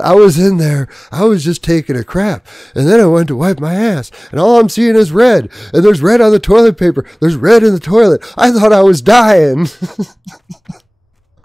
I was in there. I was just taking a crap, and then I went to wipe my ass, and all I'm seeing is red. And there's red on the toilet paper. There's red in the toilet. I thought I was dying.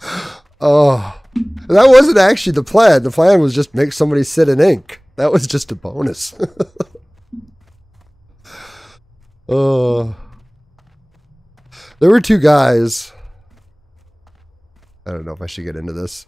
oh, that wasn't actually the plan. The plan was just make somebody sit in ink. That was just a bonus. oh. There were two guys I don't know if I should get into this,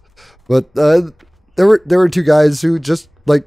but uh, there were there were two guys who just like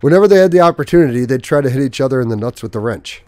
whenever they had the opportunity, they'd try to hit each other in the nuts with the wrench.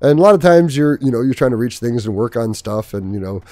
And a lot of times you're you know you're trying to reach things and work on stuff, and you know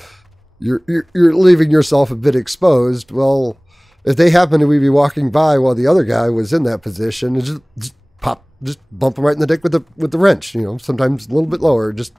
you're you're, you're leaving yourself a bit exposed. Well, if they happen to be walking by while the other guy was in that position, just, just pop, just bump him right in the dick with the with the wrench. You know, sometimes a little bit lower, just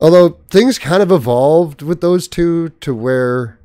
Although things kind of evolved with those two to where,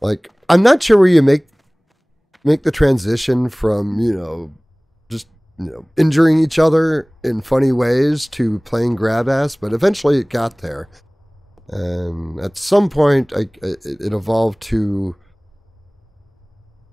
like, I'm not sure where you make make the transition from you know just you know injuring each other in funny ways to playing grab ass, but eventually it got there, and at some point I, it, evolved to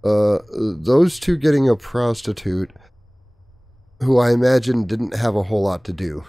uh, those two getting a prostitute who I imagine didn't have a whole lot to do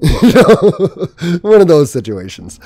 you know, one of those situations.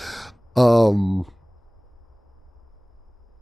Um,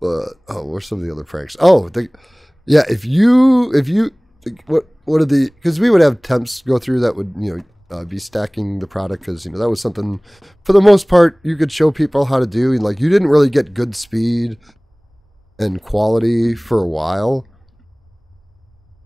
but oh, what's some of the other pranks? Oh, the, yeah. If you if you what what are the because we would have temps go through that would you know uh, be stacking the product because you know that was something for the most part you could show people how to do and like you didn't really get good speed and quality for a while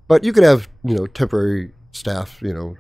but you could have you know temporary staff you know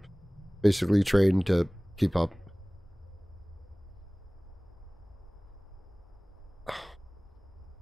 basically trained to keep up.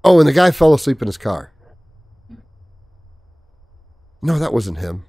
Oh, and the guy fell asleep in his car. No, that wasn't him.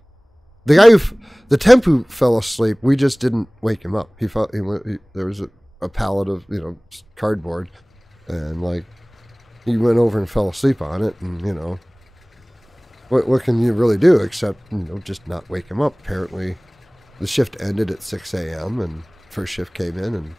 The guy who, the temp who fell asleep, we just didn't wake him up. He felt he, he, there was a, a pallet of you know cardboard, and like he went over and fell asleep on it, and you know, what what can you really do except you know just not wake him up? Apparently, the shift ended at 6 a.m. and first shift came in and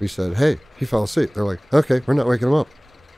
we said, "Hey, he fell asleep." They're like, "Okay, we're not waking him up."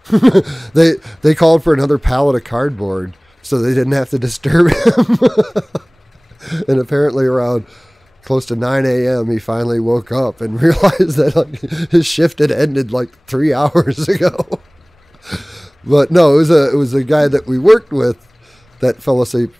they they called for another pallet of cardboard so they didn't have to disturb him. and apparently around close to 9 a.m. he finally woke up and realized that like, his shift had ended like three hours ago. but no, it was a it was a guy that we worked with that fell asleep,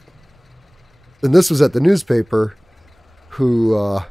and this was at the newspaper who uh,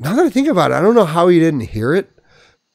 now that I think about it, I don't know how he didn't hear it,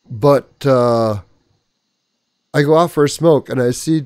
but uh, I go out for a smoke and I see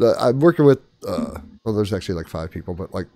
I'm working with uh, well, there's actually like five people, but like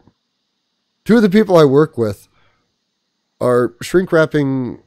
two of the people I work with are shrink wrapping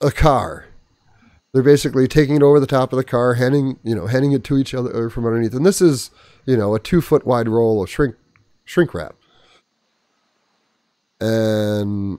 a car. They're basically taking it over the top of the car, handing you know handing it to each other from underneath, and this is you know a two foot wide roll of shrink shrink wrap. And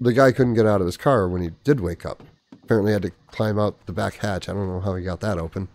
the guy couldn't get out of his car when he did wake up. Apparently had to climb out the back hatch. I don't know how he got that open.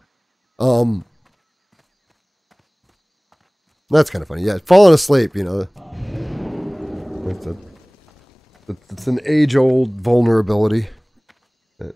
Um That's kind of funny. Yeah, falling asleep, you know. It's, a, it's an age-old vulnerability that,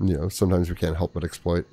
you know, sometimes we can't help but exploit.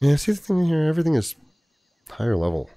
Yeah, see the thing here, everything is higher level.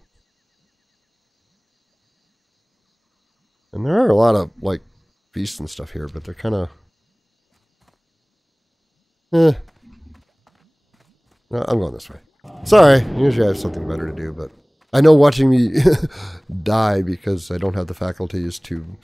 And there are a lot of, like, beasts and stuff here, but they're kind of... Eh. No, I'm going this way. Sorry, usually I have something better to do, but I know watching me die because I don't have the faculties to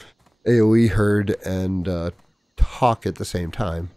AoE herd and uh, talk at the same time.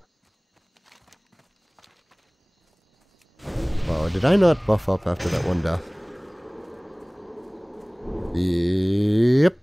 Wow, did I not buff up after that one death? Yep.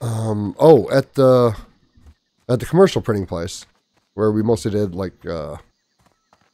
Um, oh, at the at the commercial printing place, where we mostly did like uh,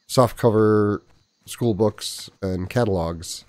soft cover school books and catalogs.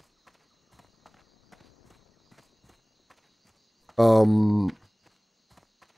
Um,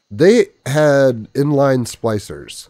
they had inline splicers.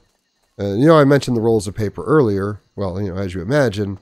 And you know, I mentioned the rolls of paper earlier. Well, you know, as you imagine,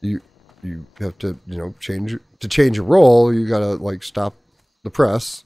you you have to you know change to change a roll. You gotta like stop the press,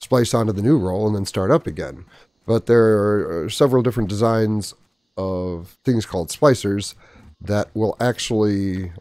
splice onto the new roll, and then start up again. But there are several different designs of things called splicers that will actually,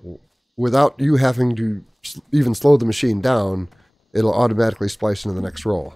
without you having to even slow the machine down, it'll automatically splice into the next roll.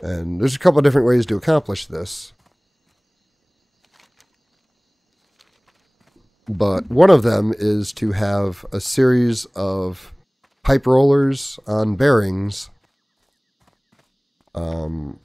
And there's a couple different ways to accomplish this. But one of them is to have a series of pipe rollers on bearings. Um,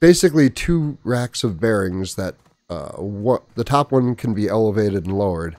basically, two racks of bearings that uh, what the top one can be elevated and lowered.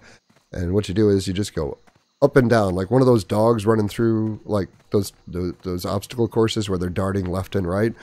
And what you do is you just go up and down, like one of those dogs running through like those those, those obstacle courses where they're darting left and right.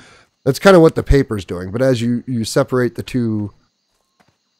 That's kind of what the paper's doing. But as you you separate the two,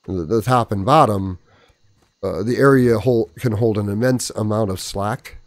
the, top and bottom, uh, the area hold, can hold an immense amount of slack,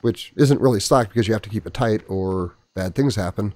which isn't really slack because you have to keep it tight or bad things happen.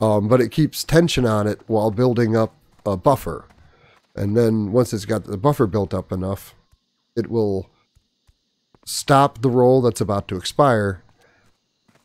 Um, but it keeps tension on it while building up a buffer. And then once it's got the buffer built up enough, it will stop the roll that's about to expire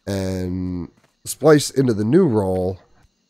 and splice into the new roll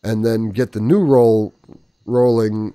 and then get the new roll rolling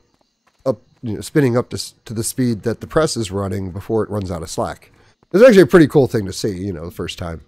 you know, spinning up to, to the speed that the press is running before it runs out of slack. It's actually a pretty cool thing to see, you know, the first time.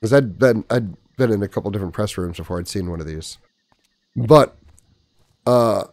Because I'd been, I'd been in a couple different press rooms before I'd seen one of these. But, uh,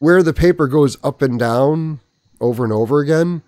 where the paper goes up and down over and over again,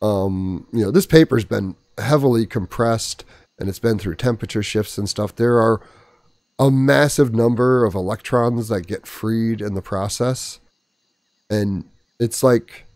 um, you know, this paper's been heavily compressed and it's been through temperature shifts and stuff. There are a massive number of electrons that get freed in the process. And it's like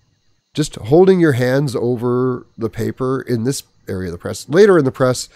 just holding your hands over the paper in this area of the press. Later in the press,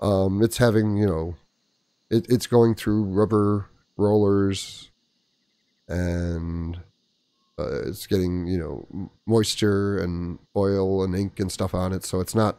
um, it's having, you know, it, it's going through rubber rollers and uh, it's getting you know moisture and oil and ink and stuff on it, so it's not.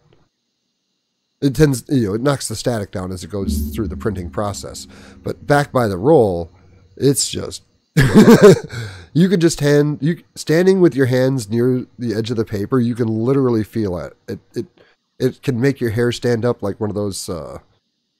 It tends, you know, it knocks the static down as it goes through the printing process. But back by the roll, it's just you could just hand you standing with your hands near the edge of the paper. You can literally feel it. It it it can make your hair stand up like one of those. Uh,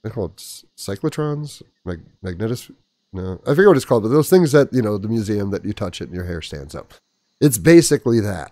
they call it cyclotrons, mag- magnetis no, I forget what it's called, but those things that you know the museum that you touch it and your hair stands up. It's basically that,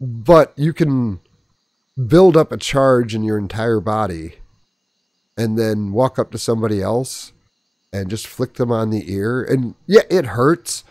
but you can build up a charge in your entire body, and then walk up to somebody else and just flick them on the ear, and yeah, it hurts,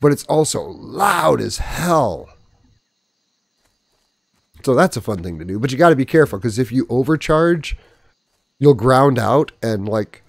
but it's also loud as hell. So that's a fun thing to do, but you got to be careful because if you overcharge, you'll ground out and like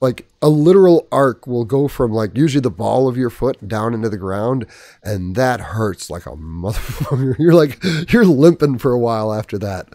like a literal arc will go from like usually the ball of your foot down into the ground and that hurts like a motherfucker. You're like you're limping for a while after that.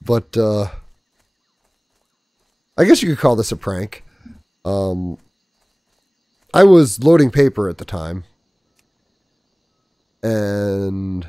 But uh i guess you could call this a prank. Um i was loading paper at the time and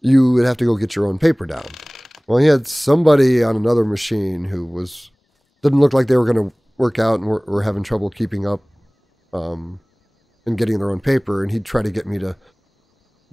you would have to go get your own paper down. Well he had somebody on another machine who was didn't look like they were going to work out and were, were, having trouble keeping up um, and getting their own paper. And he'd try to get me to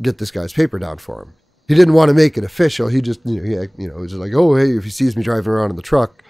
get this guy's paper down for him. He didn't want to make it official. He just, you know, he, you know, was like, oh, hey, if he sees me driving around in the truck,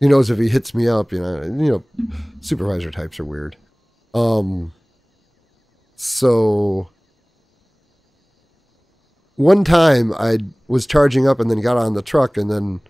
he knows if he hits me up, you know, you know, supervisor types are weird. Um, so one time I was charging up and then got on the truck and then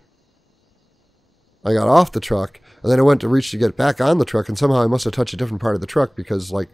I got off the truck and then I went to reach to get back on the truck and somehow I must have touched a different part of the truck because like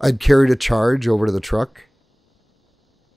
I'd carried a charge over to the truck.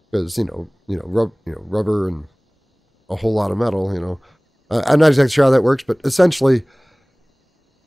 Because you know you know rub, you know rubber and a whole lot of metal you know. I'm not exactly sure how that works but essentially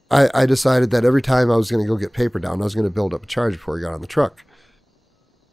I, I decided that every time I was going to go get paper down I was going to build up a charge before I got on the truck.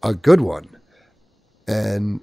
A good one. And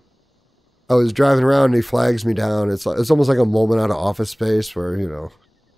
I was driving around and he flags me down. It's it's almost like a moment out of Office Space where you know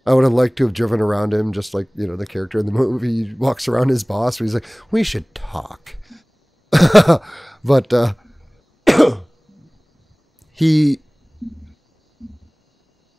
I would have liked to have driven around him, just like you know the character in the movie he walks around his boss. He's like, "We should talk," but uh, he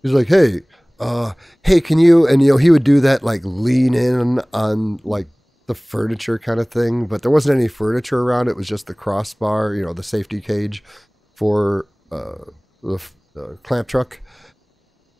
he's like, "Hey, uh, hey, can you? And you know, he would do that like lean in on like the furniture kind of thing, but there wasn't any furniture around. It was just the crossbar, you know, the safety cage for uh, the, clamp truck.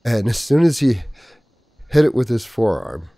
And as soon as he hit it with his forearm,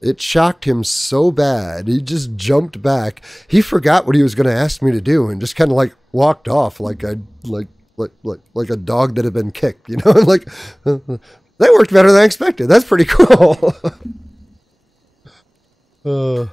it shocked him so bad. He just jumped back. He forgot what he was going to ask me to do and just kind of like walked off like a like like like like a dog that had been kicked. You know, like that worked better than I expected. That's pretty cool. uh,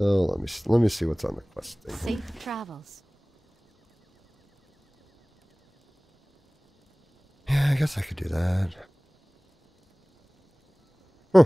oh, let me let me see what's on the quest thing. Safe travels. Yeah, I guess I could do that. Huh.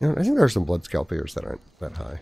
You know, I think there are some blood scalpers that aren't that high.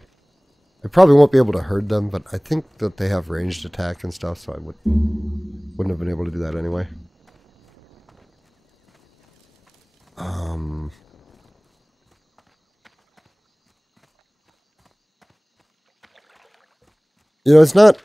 I probably won't be able to herd them, but I think that they have ranged attack and stuff, so I would wouldn't have been able to do that anyway. Um. You know, it's not.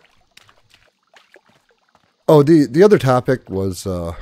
Oh, the the other topic was uh.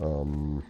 Um.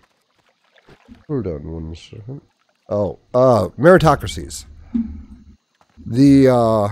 Hold on one second. Oh, uh, meritocracies. The uh,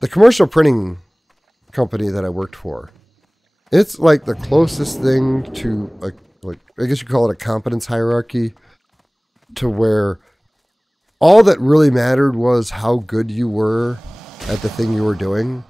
the commercial printing company that I worked for. It's like the closest thing to like like I guess you call it a competence hierarchy, to where all that really mattered was how good you were at the thing you were doing,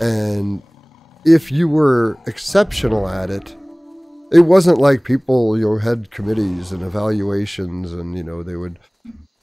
and if you were exceptional at it, it wasn't like people you know had committees and evaluations and you know they would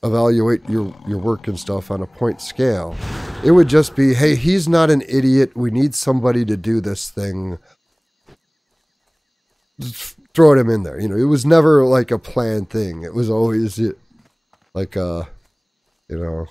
evaluate your your work and stuff on a point scale. It would just be hey he's not an idiot. We need somebody to do this thing just throw him in there you know it was never like a planned thing it was always like uh you know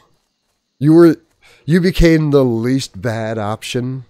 you were you became the least bad option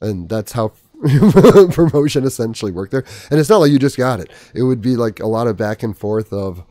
and that's how promotion essentially worked there. And it's not like you just got it. It would be like a lot of back and forth of,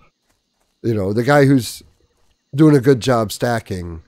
you know, the guy who's doing a good job stacking,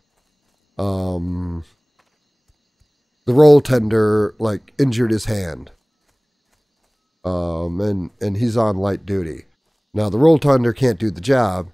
um, the roll tender like injured his hand, um, and and he's on light duty. Now the roll tender can't do the job,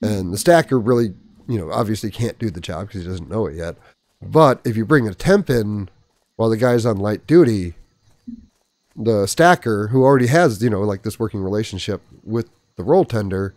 and the stacker really, you know, obviously can't do the job because he doesn't know it yet. But if you bring a temp in while the guy's on light duty, the stacker who already has you know like this working relationship with the roll tender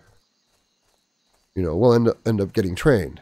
you know will end up, end up getting trained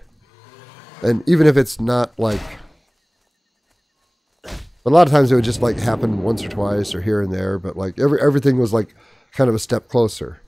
and even if it's not like a lot of times it would just like happen once or twice or here and there but like every everything was like kind of a step closer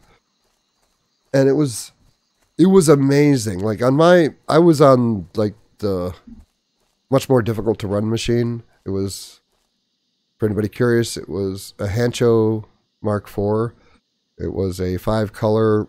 and it was it was amazing like on my i was on like the much more difficult to run machine it was for anybody curious, it was a Hantscho Mark IV. It was a five color.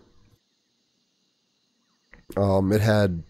Um, it had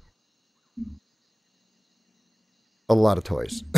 a lot of toys,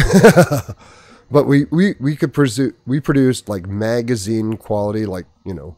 but we we we could produce we produced like magazine quality, like you know,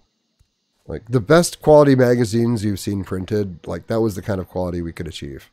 like the best quality magazines you've seen printed. Like that was the kind of quality we could achieve.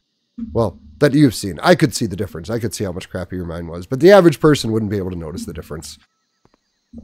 Well, that you've seen. I could see the difference. I could see how much crappier mine was, but the average person wouldn't be able to notice the difference.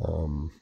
Um,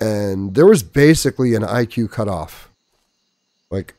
and there was basically an IQ cutoff. Like,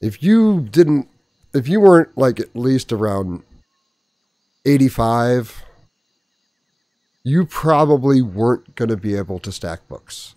if you didn't, if you weren't like at least around 85, you probably weren't going to be able to stack books.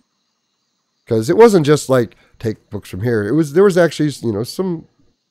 Because it wasn't just like take books from here. It was there was actually you know some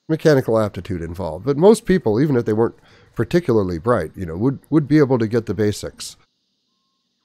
mechanical aptitude involved. But most people, even if they weren't particularly bright, you know, would would be able to get the basics.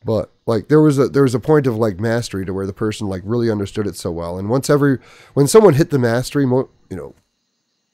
But like there was a there was a point of like mastery to where the person like really understood it so well. And once every when someone hit the mastery, you know,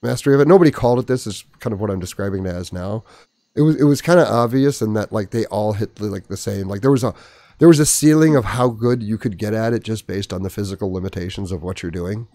mastery of it, nobody called it this. Is kind of what I'm describing it as now. It was it was kind of obvious in that like they all hit the, like the same. Like there was a there was a ceiling of how good you could get at it just based on the physical limitations of what you're doing.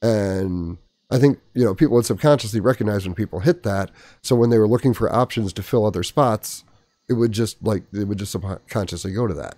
And I think, you know, people would subconsciously recognize when people hit that. So when they were looking for options to fill other spots, it would just like, it would just subconsciously go to that.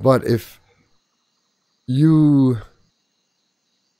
But if you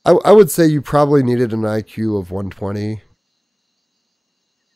I, I would say you probably needed an IQ of 120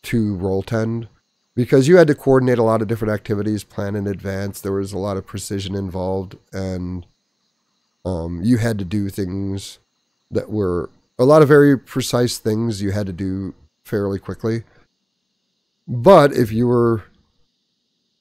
to roll tend because you had to coordinate a lot of different activities, plan in advance. There was a lot of precision involved, and um, you had to do things that were a lot of very precise things you had to do fairly quickly. But if you were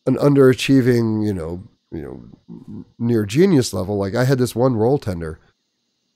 an underachieving, you know, you know, near genius level, like I had this one roll tender,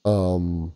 um,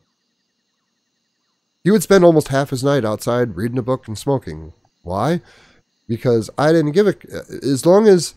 he would spend almost half his night outside reading a book and smoking. Why? Because I didn't give it. As long as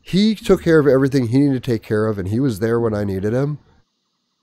he took care of everything he needed to take care of, and he was there when I needed him.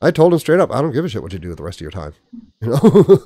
I told him straight up, I don't give a shit what you do with the rest of your time. You know,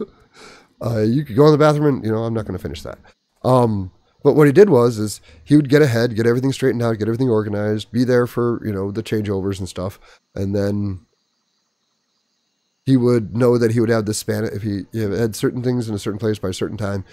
uh, you could go in the bathroom, and you know, I'm not going to finish that. Um, but what he did was, is he would get ahead, get everything straightened out, get everything organized, be there for you know the changeovers and stuff, and then he would know that he would have this span if he, he had certain things in a certain place by a certain time.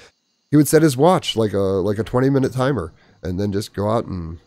He would set his watch like a like a 20 minute timer, and then just go out in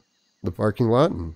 the parking lot and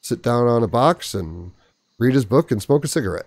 sit down on a box and read his book and smoke a cigarette.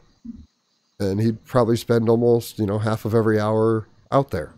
And he'd probably spend almost you know half of every hour out there.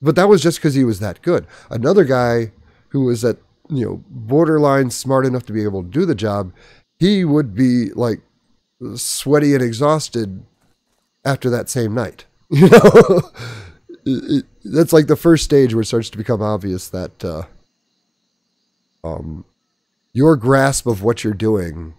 But that was just because he was that good. Another guy who was at you know borderline smart enough to be able to do the job, he would be like sweaty and exhausted after that same night. You know, it, that's like the first stage where it starts to become obvious that uh, um, your grasp of what you're doing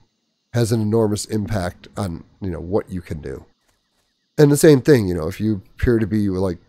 has an enormous impact on you know what you can do. And the same thing, you know, if you appear to be like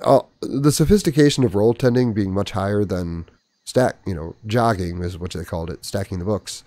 uh, the sophistication of roll tending being much higher than stack, you know, jogging is what they called it, stacking the books.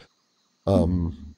Um,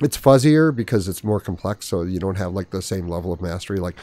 it's fuzzier because it's more complex, so you don't have like the same level of mastery. Like,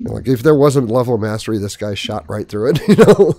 like if there wasn't level mastery, this guy shot right through it, you know.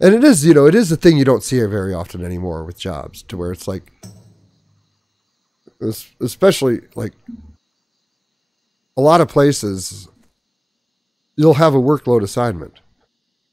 and it is, you know, it is a thing you don't see very often anymore with jobs, to where it's like, especially like a lot of places, you'll have a workload assignment.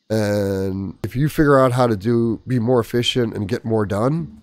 And if you figure out how to do be more efficient and get more done,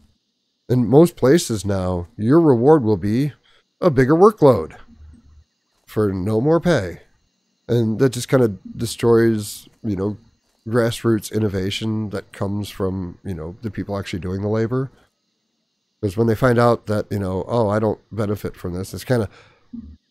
in most places now, your reward will be a bigger workload for no more pay. And that just kind of destroys, you know, grassroots innovation that comes from, you know, the people actually doing the labor. Because when they find out that, you know, oh, I don't benefit from this, it's kind of,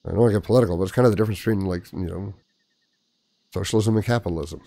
I don't want to get political, but it's kind of the difference between, like, you know, socialism and capitalism.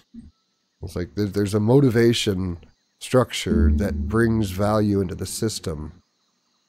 It's like there's a motivation structure that brings value into the system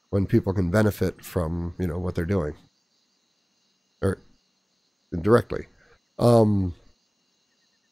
when people can benefit from you know what they're doing or indirectly um,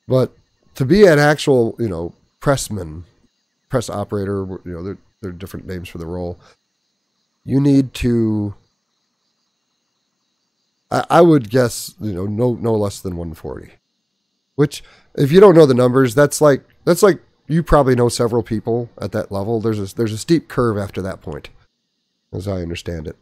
but to be an actual you know pressman press operator you know there, there are different names for the role you need to I, I would guess you know no no less than 140 which if you don't know the numbers that's like that's like you probably know several people at that level. There's a there's a steep curve after that point, as I understand it.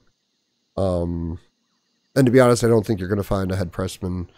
Um, and to be honest, I don't think you're going to find a head pressman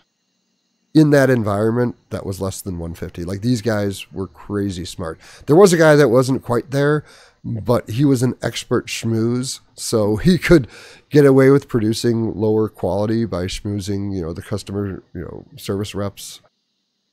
in that environment that was less than 150. Like these guys were crazy smart. There was a guy that wasn't quite there, but he was an expert schmooze, so he could get away with producing lower quality by schmoozing, you know, the customer, you know, service reps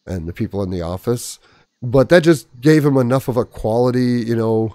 and the people in the office but that just gave him enough of a quality, you know,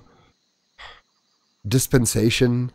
dispensation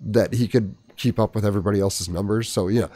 that he could keep up with everybody else's numbers. So, yeah,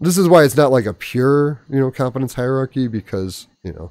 this is why it's not like a pure, you know, competence hierarchy because, you know,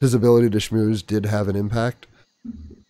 his ability to schmooze did have an impact,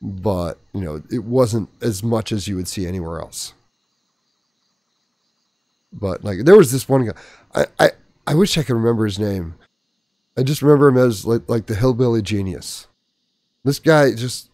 but, you know, it wasn't as much as you would see anywhere else. But like there was this one guy I, I, I wish I could remember his name. I just remember him as like like the hillbilly genius. This guy just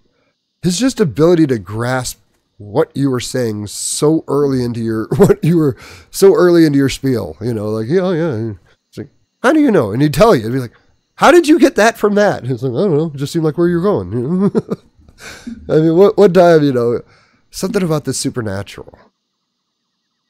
his just ability to grasp what you were saying so early into your what you were so early into your spiel. You know, like yeah, yeah. It's like how do you know? And he'd tell you. It'd be like, how did you get that from that? It's like I don't know. It just seemed like where you're going. You know? I mean, what what time? You know, something about the supernatural.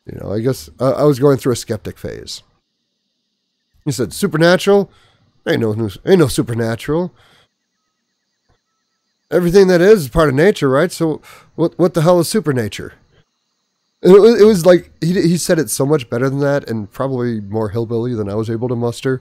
You know, I guess I, I was going through a skeptic phase. He said supernatural Ain't no ain't no supernatural. Everything that is is part of nature, right? So what what the hell is supernature? It was, it was like he he said it so much better than that, and probably more hillbilly than I was able to muster.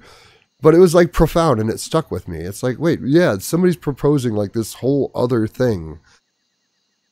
But it was like profound, and it stuck with me. It's like, wait, yeah, somebody's proposing like this whole other thing.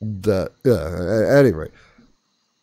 That yeah. Anyway,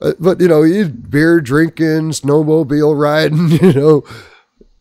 uh, but you know, beer drinking, snowmobile riding, you know,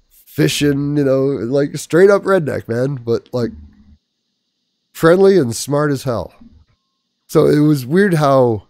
fishing, you know, like straight up redneck, man. But like friendly and smart as hell. So it was weird how,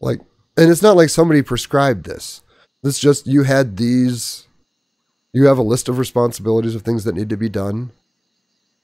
like, and it's not like somebody prescribed this. It's just you had these, you have a list of responsibilities of things that need to be done,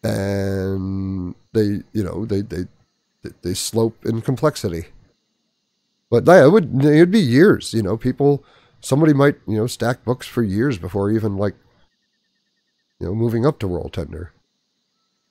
and they, you know, they they they slope in complexity. But yeah, it would it'd be years, you know. People, somebody might you know stack books for years before even like, you know, moving up to roll tender.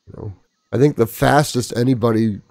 You know, I think the fastest anybody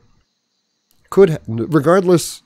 could, regardless.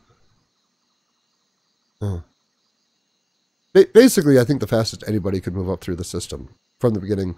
Uh, basically, I think the fastest anybody could move up through the system from the beginning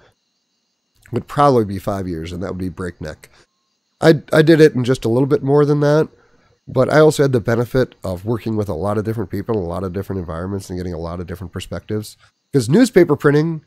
would probably be five years, and that would be breakneck. I I did it in just a little bit more than that, but I also had the benefit of working with a lot of different people, a lot of different environments, and getting a lot of different perspectives. Because newspaper printing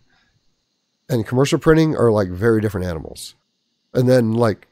and commercial printing are like very different animals, and then like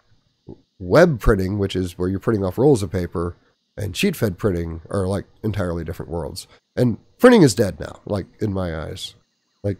web printing, which is where you're printing off rolls of paper, and sheet fed printing are like entirely different worlds. And printing is dead now, like in my eyes. Like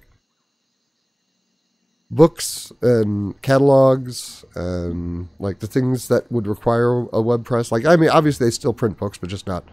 books and catalogs and like the things that would require a web press. Like I mean, obviously they still print books, but just not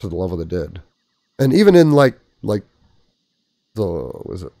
to the level they did. And even in like like the was it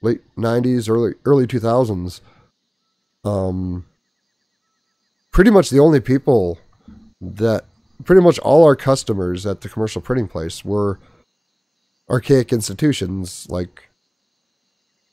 late '90s, early early 2000s, um, pretty much the only people that pretty much all our customers at the commercial printing place were archaic institutions like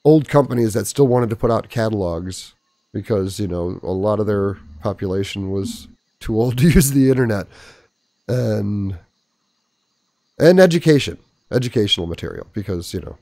old companies that still wanted to put out catalogs because you know a lot of their population was too old to use the internet. And and education educational material because you know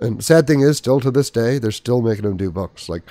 and sad thing is still to this day they're still making them do books. Like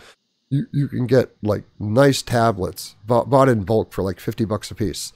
you, you can get like nice tablets bought, bought in bulk for like 50 bucks a piece.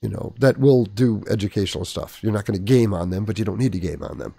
You know that will do educational stuff. You're not going to game on them but you don't need to game on them.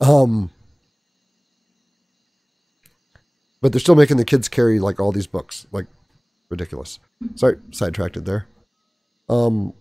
Um but they're still making the kids carry like all these books. Like ridiculous. Sorry sidetracked there. Um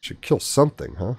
should kill something huh?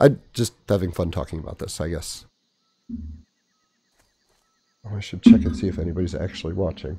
I just having fun talking about this i guess Oh, I should check and see if anybody's actually watching.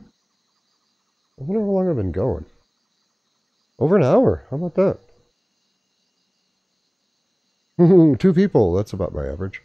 I wonder how long I've been going. Over an hour. How about that? Two people. That's about my average.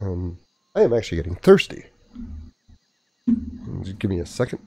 Um, I am actually getting thirsty. Just give me a second.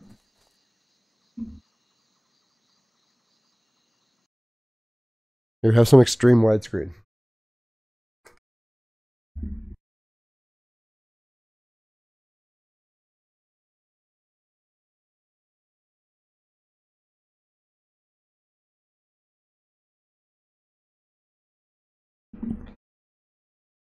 Here, have some extreme widescreen.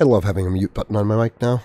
I love having a mute button on my mic now.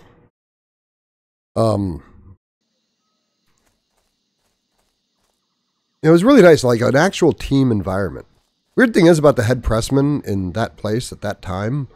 Um, it was really nice, like an actual team environment. Weird thing is about the head pressman in that place at that time,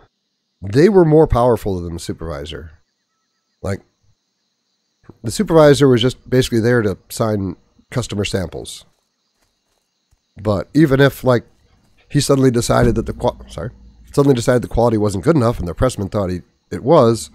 they were more powerful than the supervisor. Like, the supervisor was just basically there to sign customer samples. But even if, like, he suddenly decided that the sorry, suddenly decided the quality wasn't good enough and the pressman thought he, it was,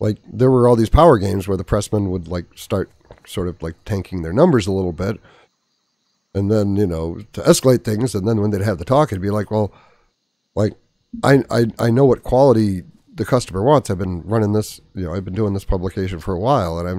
like there were all these power games where the pressman would like start sort of like tanking their numbers a little bit. And then, you know, to escalate things, and then when they'd have the talk, it'd be like, well, like I, I I know what quality the customer wants. I've been running this, you know, I've been doing this publication for a while, and I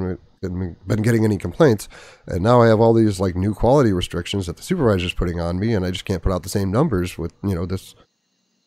haven't been getting any complaints. And now I have all these like new quality restrictions that the supervisor's putting on me, and I just can't put out the same numbers with you know this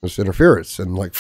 this interference and like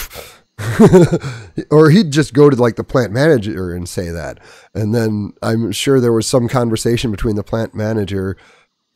or he'd just go to like the plant manager and say that. And then i'm sure there was some conversation between the plant manager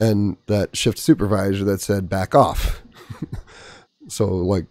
and that shift supervisor that said back off. So like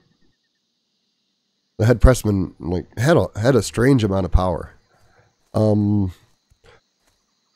the head pressman like had a had a strange amount of power. Um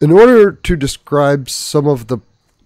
in order to describe some of the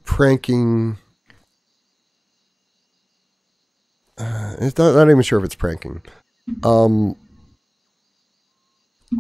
pranking, it's not, not even sure if it's pranking. Um,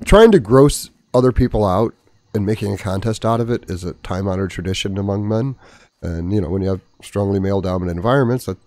trying to gross other people out and making a contest out of it is a time honored tradition among men. And, you know, when you have strongly male dominant environments, that,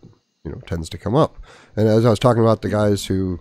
you know, tends to come up. And as I was talking about the guys who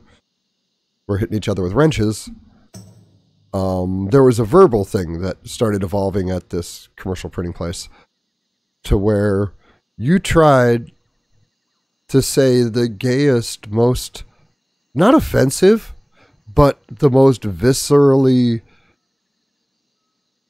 were hitting each other with wrenches, um, there was a verbal thing that started evolving at this commercial printing place to where you tried to say the gayest, most not offensive, but the most viscerally,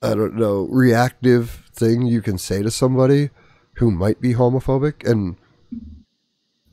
I don't know, reactive thing you can say to somebody who might be homophobic. And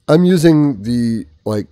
I'm using the, like,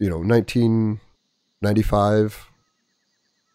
you know, 1995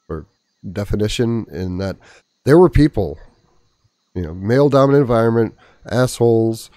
or definition in that there were people, you know, male dominant environment, assholes,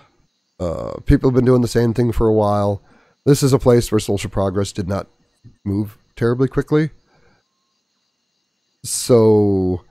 uh, people have been doing the same thing for a while. This is a place where social progress did not move terribly quickly. So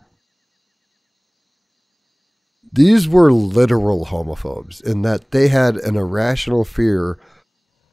these were literal homophobes in that they had an irrational fear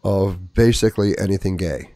of basically anything gay.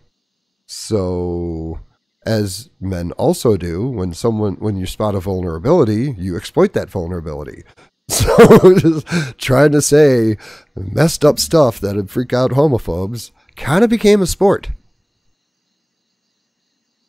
So as men also do, when someone when you spot a vulnerability, you exploit that vulnerability. So just trying to say messed up stuff that would freak out homophobes kind of became a sport.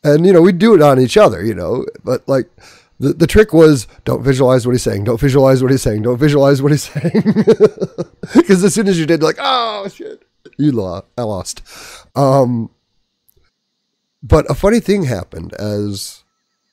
And you know, we'd do it on each other, you know, but like the, the trick was don't visualize what he's saying, don't visualize what he's saying, don't visualize what he's saying. Because as soon as you did, like, oh shit, you lost. Um, but a funny thing happened as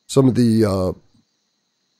some of the uh,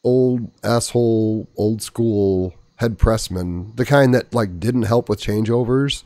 old asshole, old school head pressman, the kind that like didn't help with changeovers,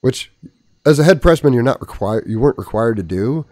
which as a head pressman you're not required, you weren't required to do,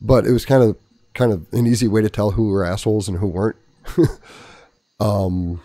but it was kind of kind of an easy way to tell who were assholes and who weren't. um,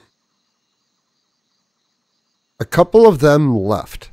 a couple of them left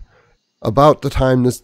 about the time this,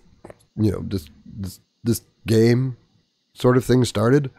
you know, this this, this game sort of thing started,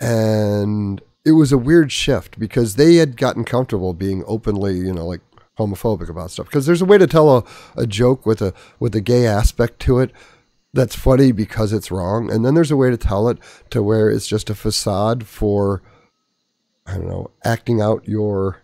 and it was a weird shift because they had gotten comfortable being openly, you know, like homophobic about stuff. Because there's a way to tell a, a joke with a with a gay aspect to it that's funny because it's wrong, and then there's a way to tell it to where it's just a facade for I don't know, acting out your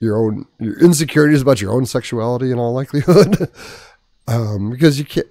your own your insecurities about your own sexuality in all likelihood. um, because you can't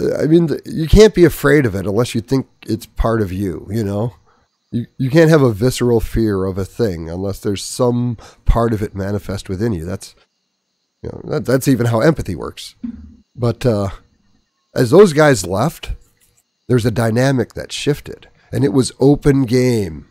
I mean, you can't be afraid of it unless you think it's part of you, you know? You, you can't have a visceral fear of a thing unless there's some part of it manifest within you. That's, you know, that, that's even how empathy works. But uh, as those guys left, there's a dynamic that shifted, and it was open game.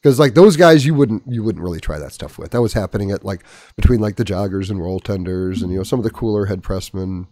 Because like those guys, you wouldn't you wouldn't really try that stuff with. That was happening at like between like the joggers and roll tenders, and you know some of the cooler head pressmen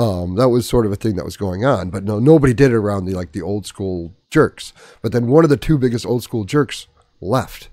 um, that was sort of a thing that was going on, but no, nobody did it around the like the old school jerks. But then one of the two biggest old school jerks left,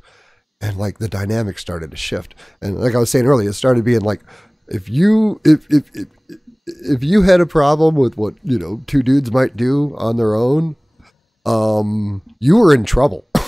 and like the dynamic started to shift. And like I was saying earlier, it started being like, if you if if if, if you had a problem with what you know two dudes might do on their own, um, you were in trouble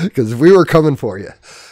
because we were coming for you.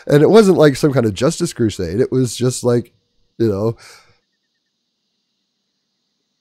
And it wasn't like some kind of justice crusade. It was just like, you know,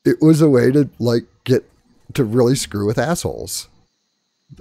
it was a way to like get to really screw with assholes.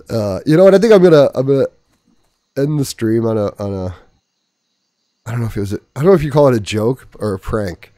Uh, you know what? I think I'm gonna I'm gonna end the stream on a on a. I don't know if it was a, I don't know if you call it a joke or a prank,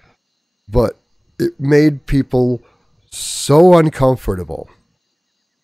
but it made people so uncomfortable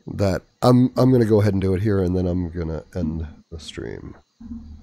that I'm I'm gonna go ahead and do it here, and then I'm gonna end the stream.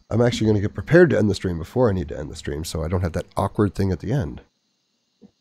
I'm actually gonna get prepared to end the stream before I need to end the stream, so I don't have that awkward thing at the end.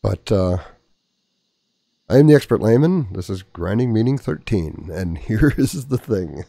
But uh, I am the expert layman. This is grinding meaning 13, and here is the thing.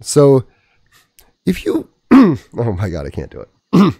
So, if you, oh my god, I can't do it.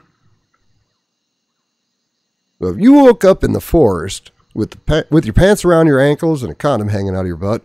if you woke up in the forest with the with your pants around your ankles and a condom hanging out of your butt,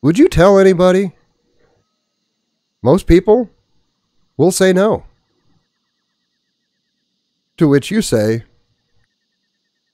would you tell anybody? Most people will say no. To which you say,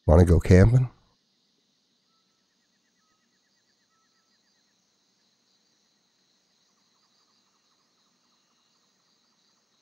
"Want to go camping?"